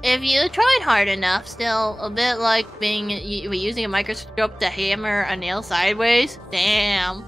If you tried hard enough, still a bit like being using a microscope to hammer a nail sideways. Damn.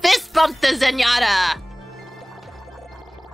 Fist bump the Zenyatta!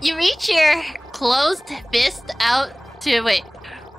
You reach your closed fist out to wait.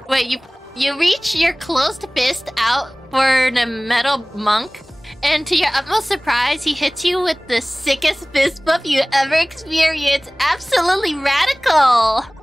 Wait, you you reach your closed fist out for the metal monk, and to your utmost surprise, he hits you with the sickest fist bump you ever experienced. Absolutely radical!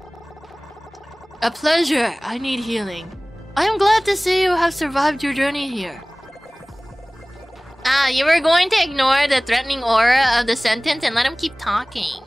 A pleasure. I need healing. I am glad to see you have survived your journey here. Ah, you were going to ignore the threatening aura of the sentence and let him keep talking.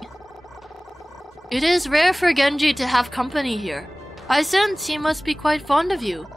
It is rare for Genji to have company here. I sense he must be quite fond of you.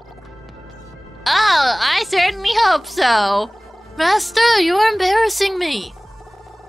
Oh, I certainly hope so. Master, you are embarrassing me.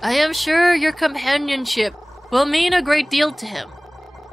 I am sure your companionship will mean a great deal to him.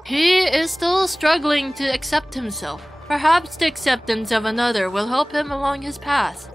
He is still struggling to accept himself. Perhaps the acceptance of another will help him along his path.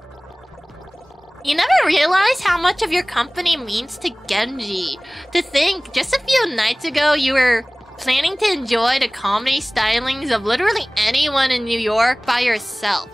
You never realize how much of your company means to Genji. To think, just a few nights ago, you were planning to enjoy the comedy stylings of literally anyone in New York by yourself.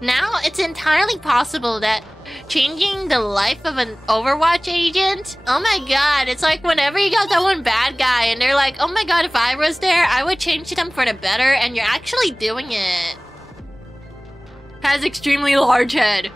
Now, it's entirely possible that changing the life of an Overwatch agent, oh my god, it's like whenever you got that one bad guy and they're like, oh my god, if I was there, I would change them for the better, and you're actually doing it. Has extremely large head.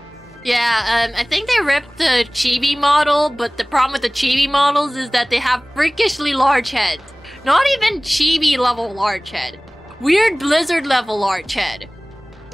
Yeah, um, I think they ripped the chibi model, but the problem with the chibi models is that they have freakishly large heads. Not even chibi level large head. Weird blizzard level large head.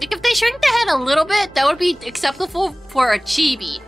Like if they shrink the head a little bit, that would be acceptable for a chibi.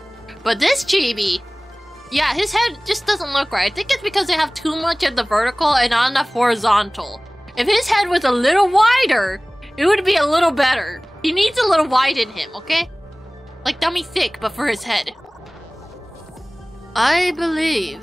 But this chibi, yeah, his head just doesn't look right. I think it's because they have too much of the vertical and not enough horizontal. If his head was a little wider, it would be a little better. He needs a little wide in him, okay? Like dummy thick, but for his head. I believe.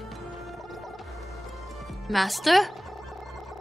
Master?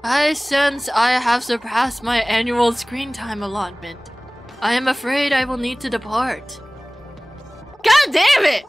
I sense I have surpassed my annual screen time allotment. I am afraid I will need to depart. God damn it!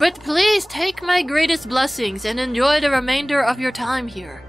But please take my greatest blessings and enjoy the remainder of your time here.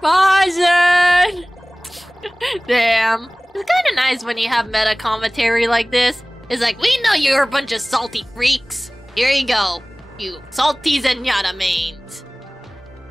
Bison! damn. It's kinda nice when you have meta commentary like this. It's like, we know you're a bunch of salty freaks. Here you go, you salty Zenyatta mains.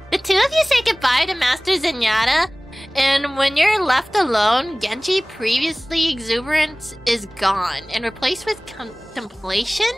The two of you say goodbye to Master Zenyatta, and when you're left alone, Genji, previously exuberant, is gone and replaced with contemplation?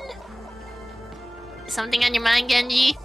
Something on your mind, Genji?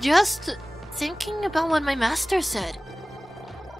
Just thinking about what my master said.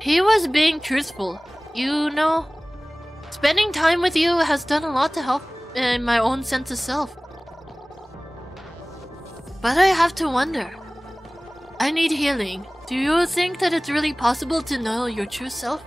He was being truthful. You know, spending time with you has done a lot to help in my own sense of self. But I have to wonder. I need healing. Do you think that it's really possible to know your true self?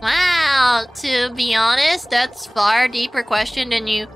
Wow, to be honest, that's far deeper question than you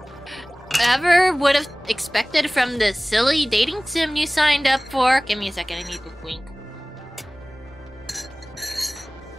ever would have expected from the silly dating sim you signed up for. Give me a second, I need to wink.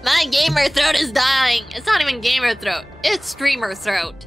My gamer throat is dying. It's not even gamer throat, it's streamer throat.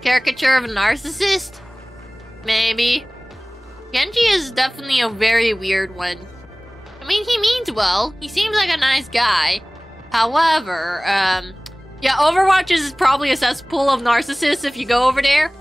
Caricature of a narcissist? Maybe. Genji is definitely a very weird one. I mean, he means well. He seems like a nice guy. However, um, yeah, Overwatch is probably a cesspool of narcissists if you go over there.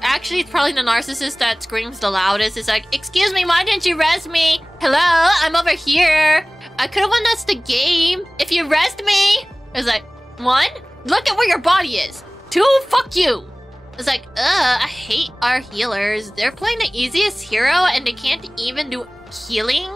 Actually, it's probably the narcissist that screams the loudest. It's like, excuse me, why didn't you res me? Hello, I'm over here. I could have won us the game if you resed me. It's like, one, look at where your body is. Two, fuck you. It's like, ugh, I hate our healers. They're playing the easiest hero and they can't even do healing?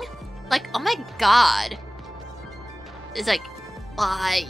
Like, oh my god. It's like, why?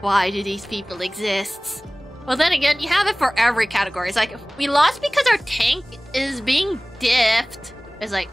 Why do these people exist? Well, then again, you have it for every category. It's like, we lost because our tank is being diffed. It's like,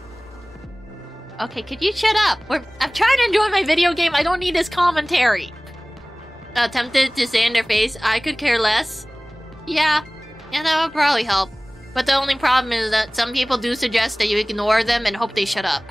okay, could you shut up? We're, I'm trying to enjoy my video game. I don't need this commentary. Uh, tempted to say in their face, I could care less. Yeah, yeah, that would probably help. But the only problem is that some people do suggest that you ignore them and hope they shut up.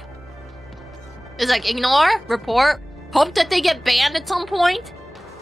It's like, ignore, report, hope that they get banned at some point.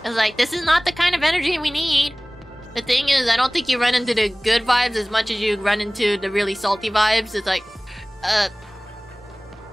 It's like, this is not the kind of energy we need. The thing is, I don't think you run into the good vibes as much as you run into the really salty vibes. It's like, uh,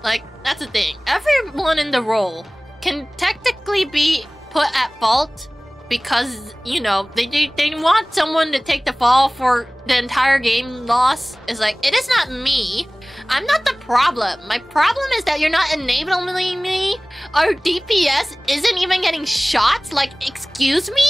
like, that's the thing. Everyone in the role can technically be put at fault because you know they, they they want someone to take the fall for the entire game loss. It's like it is not me. I'm not the problem. My problem is that you're not enabling me. Our DPS isn't even getting shots. Like, excuse me?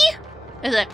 Is it?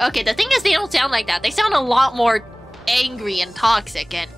Okay, the thing is they don't sound like that. They sound a lot more angry and toxic and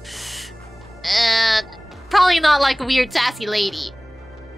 uh, probably not like a weird sassy lady.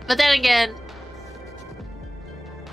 But then again,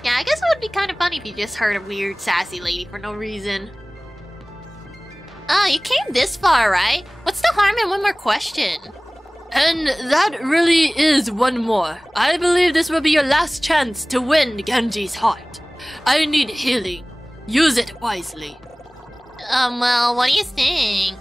yeah, I guess it would be kind of funny if you just heard a weird sassy lady for no reason. Oh, you came this far, right? What's the harm in one more question? And that really is one more. I believe this will be your last chance to win Genji's heart. I need healing. Use it wisely. Um, well, what do you think?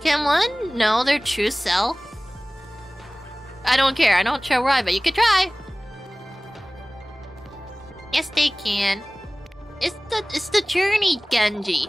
Can one know their true self? I don't care. I don't show try, but you could try. Yes, they can. It's the it's the journey, Genji.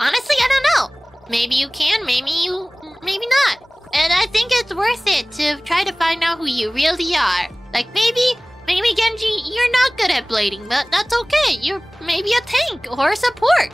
Honestly, I don't know. Maybe you can, maybe you, maybe not. And I think it's worth it to try to find out who you really are. Like maybe, maybe Genji, you're not good at blading, but that's okay. You're maybe a tank or a support.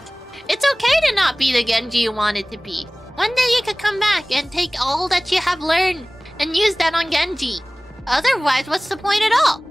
It's okay to not be the Genji you wanted to be. One day you could come back and take all that you have learned and use that on Genji. Otherwise, what's the point at all?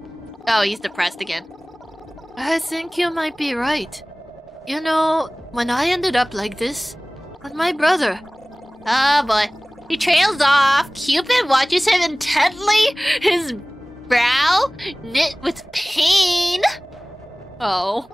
Oh, he's depressed again. I think you might be right. You know, when I ended up like this, with my brother, Oh boy. He trails off. Cupid watches him intently, his brow knit with pain. Oh.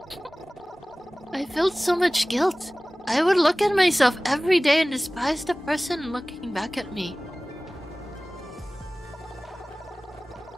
I felt so much guilt. I would look at myself every day and despise the person looking back at me.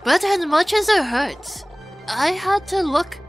But as much as it hurts, I had to look,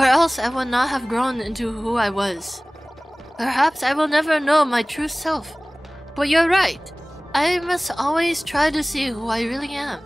or else I would not have grown into who I was. Perhaps I will never know my true self. But you're right. I must always try to see who I really am.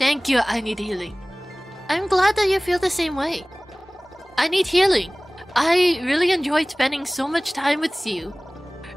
Thank you, I need healing. I'm glad that you feel the same way. I need healing. I really enjoyed spending so much time with you.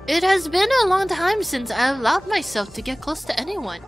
It has been a long time since I allowed myself to get close to anyone.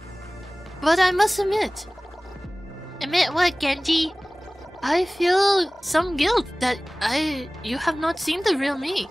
But I must admit, Admit what, Genji? I feel some guilt that I you have not seen the real me.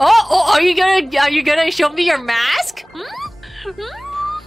Oh, oh, are you gonna are you gonna show me your mask? Hmm? Hmm?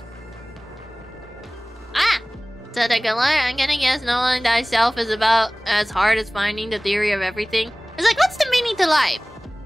Ah, Galar, I'm gonna guess knowing thyself is about as hard as finding the theory of everything. It's like, what's the meaning to life?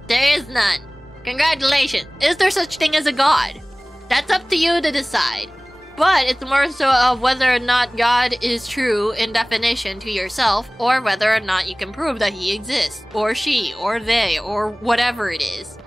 There is none. Congratulations. Is there such thing as a god? That's up to you to decide. But it's more so of whether or not God is true in definition to yourself, or whether or not you can prove that he exists, or she, or they, or whatever it is.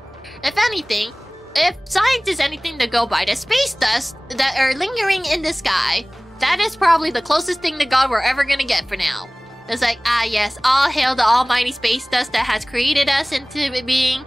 If anything, if science is anything to go by, the space dust that are lingering in the sky, that is probably the closest thing to God we're ever gonna get for now. It's like, ah yes, all hail the almighty space dust that has created us into being.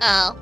Oh.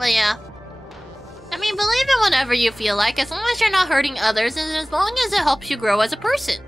Well, yeah. I mean, believe it whenever you feel like, as long as you're not hurting others and as long as it helps you grow as a person.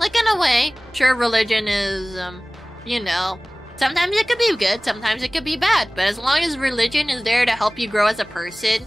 Like, in a way, sure, religion is, um, you know, sometimes it could be good, sometimes it could be bad, but as long as religion is there to help you grow as a person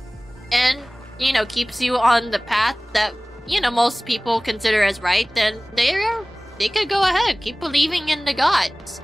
and, you know, keeps you on the path that, you know, most people consider as right, then they're, they could go ahead, keep believing in the gods.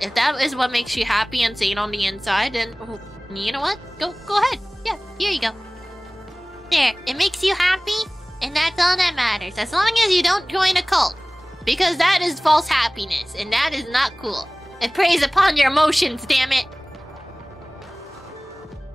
If that is what makes you happy and sane on the inside, then, oh, you know what? Go, go ahead. Yeah, here you go. There, it makes you happy, and that's all that matters. As long as you don't join a cult. Because that is false happiness, and that is not cool. It preys upon your emotions, damn it.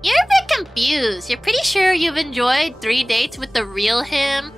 You're a bit confused. You're pretty sure you've enjoyed three dates with the real him,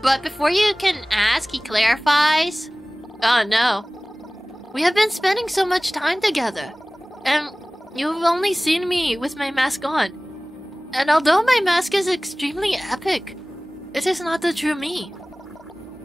but before you can ask, he clarifies. Oh no. We have been spending so much time together. And you've only seen me with my mask on. And although my mask is extremely epic, it is not the true me.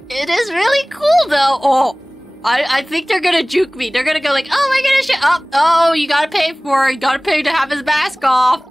It is really cool though. Oh, I, I think they're gonna juke me. They're gonna go like, oh my goodness, shit. Oh, oh, you gotta pay for it. You gotta pay to have his mask off.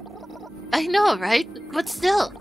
I know, right? But still.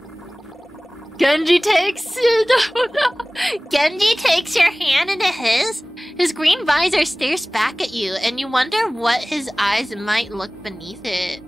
Genji takes. Genji takes your hand into his. His green visor stares back at you, and you wonder what his eyes might look beneath it.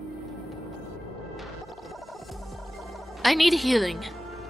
I need healing.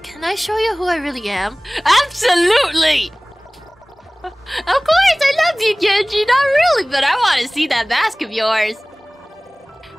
Can I show you who I really am? Absolutely! Of course, I love you, Genji. Not really, but I want to see that mask of yours.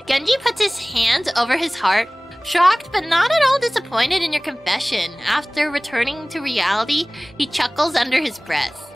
Genji puts his hands over his heart, shocked but not at all disappointed in your confession. After returning to reality, he chuckles under his breath.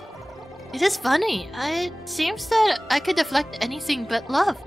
It is funny. It seems that I could deflect anything but love.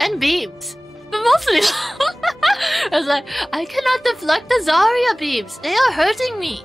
And beams. But mostly I was like, I cannot deflect the Zarya beams. They are hurting me.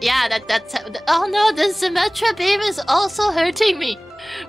Yeah, that that's oh no, the Symmetra beam is also hurting me.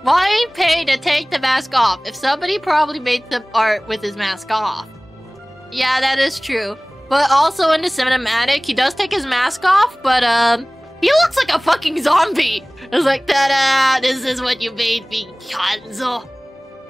Why pay to take the mask off if somebody probably made the art with his mask off? Yeah, that is true. But also in the cinematic, he does take his mask off, but um, he looks like a fucking zombie. It's like, ta-da! This is what you made me, Hanzo.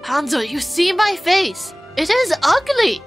Hanzo, you see my face. It is ugly.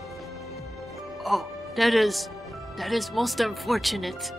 Oh, that is That is most unfortunate.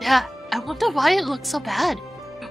Yeah, I wonder why it looks so bad.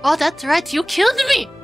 Oh, that's right, you killed me!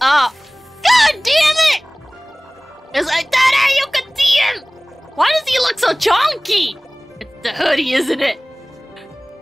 Ah, god damn it! It's like, Dada, you can see him! Why does he look so chunky? It's the hoodie, isn't it?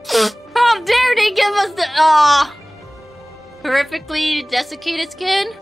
How dare they give us the, ah, horrifically desiccated skin?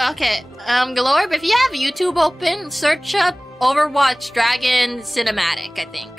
Okay, um, Galorb, if you have YouTube open, search up Overwatch Dragon Cinematic, I think.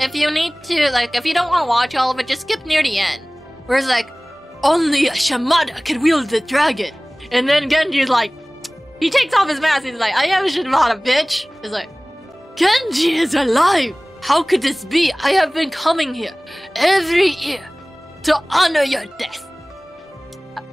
If you need to, like, if you don't want to watch all of it, just skip near the end. Where it's like, only a Shimada can wield the dragon. And then Genji's like, he takes off his mask, he's like, I am a Shimada, bitch. He's like, Genji is alive! How could this be? I have been coming here every year to honor your death.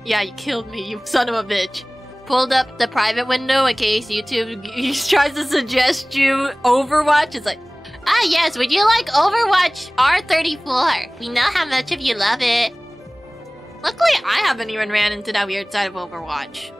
Yeah, you killed me, you son of a bitch pulled up the private window in case YouTube tries to suggest you Overwatch. It's like, ah, yes, would you like Overwatch R34? We know how much of you love it. Luckily, I haven't even ran into that weird side of Overwatch.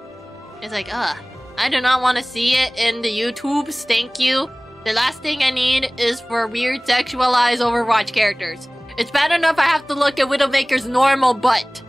It's like, ugh, I do not want to see it in the YouTubes. Thank you. The last thing I need is for weird sexualized Overwatch characters. It's bad enough I have to look at Widowmaker's normal butt.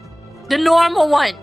The normal one.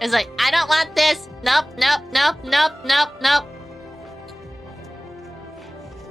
It's like, I don't want this. Nope, nope, nope, nope, nope, nope.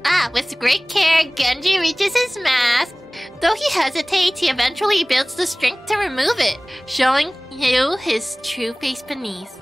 Ah, with great care, Genji reaches his mask. Though he hesitates, he eventually builds the strength to remove it, showing you his true face beneath.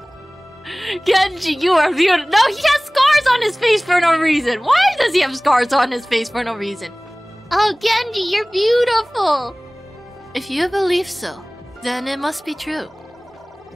Genji, you are beautiful. No, he has scars on his face for no reason. Why does he have scars on his face for no reason? Oh, Genji, you're beautiful. If you believe so, then it must be true.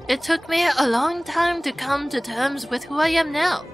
It took me a long time to come to terms with who I am now.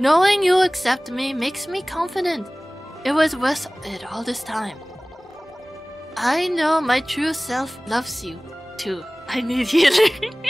Knowing you accept me makes me confident. It was worth it all this time. I know my true self loves you, too. I need healing.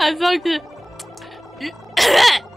I fucked it.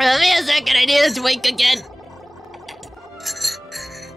Give me a second, I need to wake again.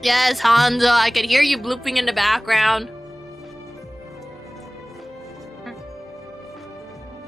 Yes, Hanzo, I could hear you blooping in the background.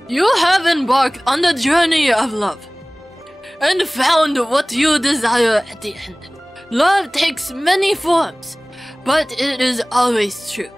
You have embarked on the journey of love and found what you desire at the end. Love takes many forms, but it is always true.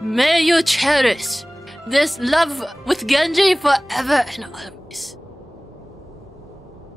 May you cherish this love with Genji forever and always.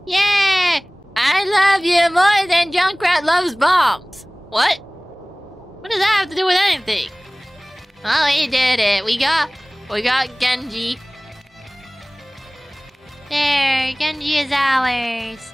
Yeah! I love you more than Junkrat loves bombs. What? What does that have to do with anything? Oh, we did it. We got, we got Genji. There, Genji is ours.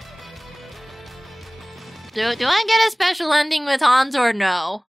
Do, do I get a special ending with Hans or no?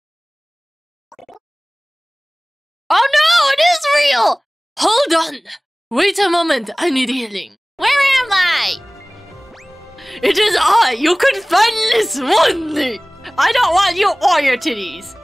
Oh no, it is real! Hold on! Wait a moment, I need healing. Where am I? It is I! You this one! I don't want you or your titties!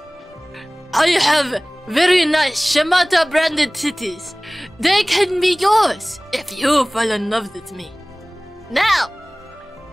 I have very nice Shimada branded titties. They can be yours if you fall in love with me. Now,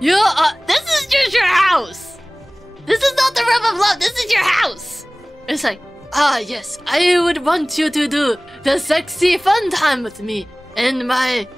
you are. This is just your house. This is not the room of love. This is your house. It's like, ah, yes, I would want you to do the sexy fun time with me in my,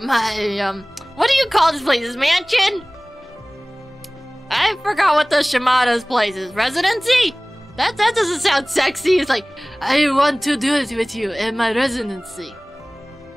my um, what do you call this place? This mansion? I forgot what the Shimada's place is. Residency? That that doesn't sound sexy. It's like I want to do it with you in my residency.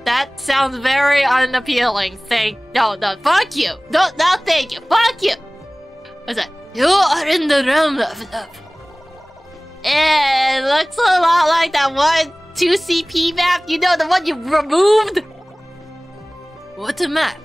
That sounds very unappealing. Thank no no fuck you. No no thank you. Fuck you. What's that? You are in the realm of love. It looks a lot like that one 2CP map. You know the one you removed? What a map?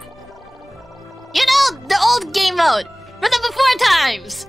You know the old game mode from the before times.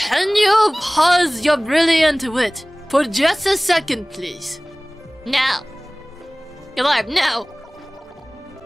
Can you pause your brilliant wit for just a second, please? No. Galorb, no.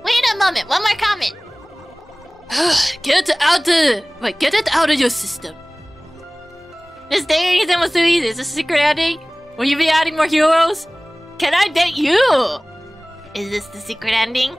Wait a moment, one more comment. get out of wait, get it out of your system. This dating thing was too easy. Is this a secret ending? Will you be adding more heroes? Can I date you? Is this the secret ending?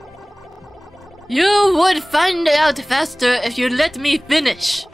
You would find out faster if you let me finish.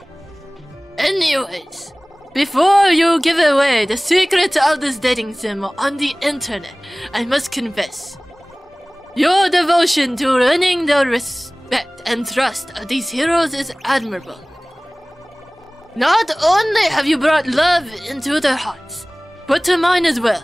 Anyways, before you give away the secret of this dating sim on the internet, I must confess. Your devotion to earning the respect and trust of these heroes is admirable. Not only have you brought love into their hearts, but to mine as well.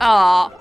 Aw.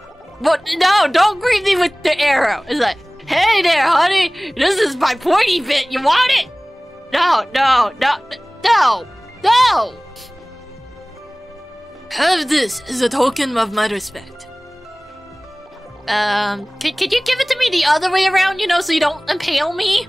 But no, don't greet me with the arrow. It's like, hey there, honey. This is my pointy bit. You want it? No, no, no, no, no. Have this as a token of my respect. Um, could, could you give it to me the other way around, you know, so you don't impale me?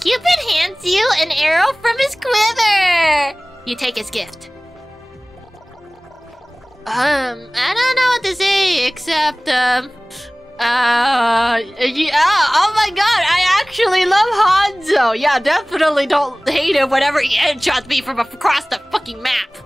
Cupid hands you an arrow from his quiver. You take his gift. Um, I don't know what to say except, um, uh, yeah, oh my god, I actually love Hanzo. Yeah, definitely don't hate him whenever he headshots me from across the fucking map.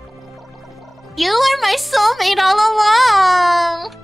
You were my soulmate all along.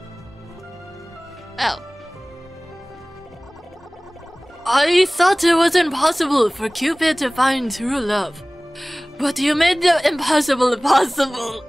Oh. I thought it was impossible for Cupid to find true love. But you made the impossible possible.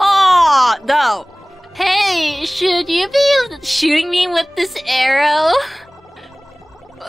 Oh, no. Hey, should you be shooting me with this arrow?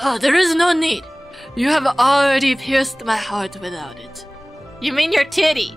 Oh, there is no need. You have already pierced my heart without it. You mean your titty?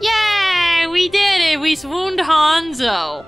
Yay, we did it. We swooned Hanzo.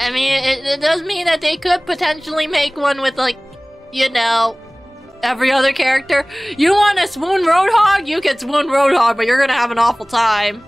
I mean, it, it does mean that they could potentially make one with, like, you know, every other character. You want to swoon Roadhog? You can swoon Roadhog, but you're gonna have an awful time.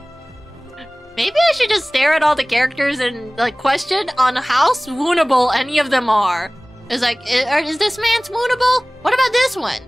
Maybe I should just stare at all the characters and, like, question on how swoonable any of them are. It's like, is, er, is this man swoonable? What about this one?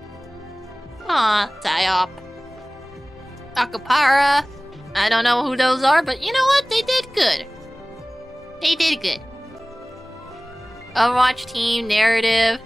Aw, Psyop. Akapara. I don't know who those are, but you know what? They did good. They did good. Overwatch team, narrative.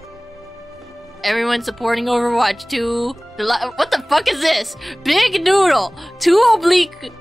Everyone supporting Overwatch 2. What the fuck is this? Big Noodle. Too oblique.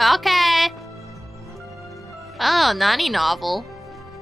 Okay. Oh, Naninovel.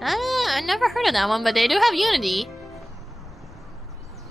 Uh, I never heard of that one, but they do have Unity.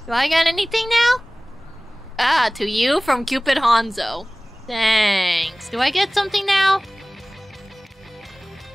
Do I get anything now? Ah, to you from Cupid Hanzo. Thanks. Do I get something now?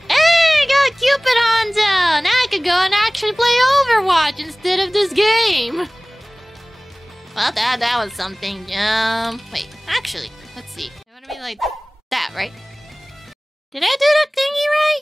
Hey, I got Cupid Hanzo! Now I can go and actually play Overwatch instead of this game. Well, that that was something. Um, wait, actually, let's see. It want to be like that, right? Did I do the thingy right?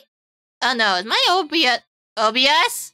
Oh no, is my OBS OBS?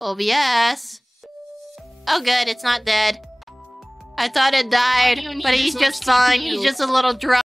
OBS. Oh good, it's not dead. I thought it died, but he's just fine. He's just a little drunk.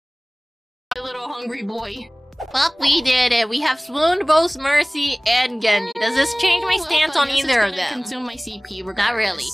A little hungry boy. Well, we did it. We have swooned both Mercy and Genji. Does this change my stance on either of them? Consume my CP. Not really.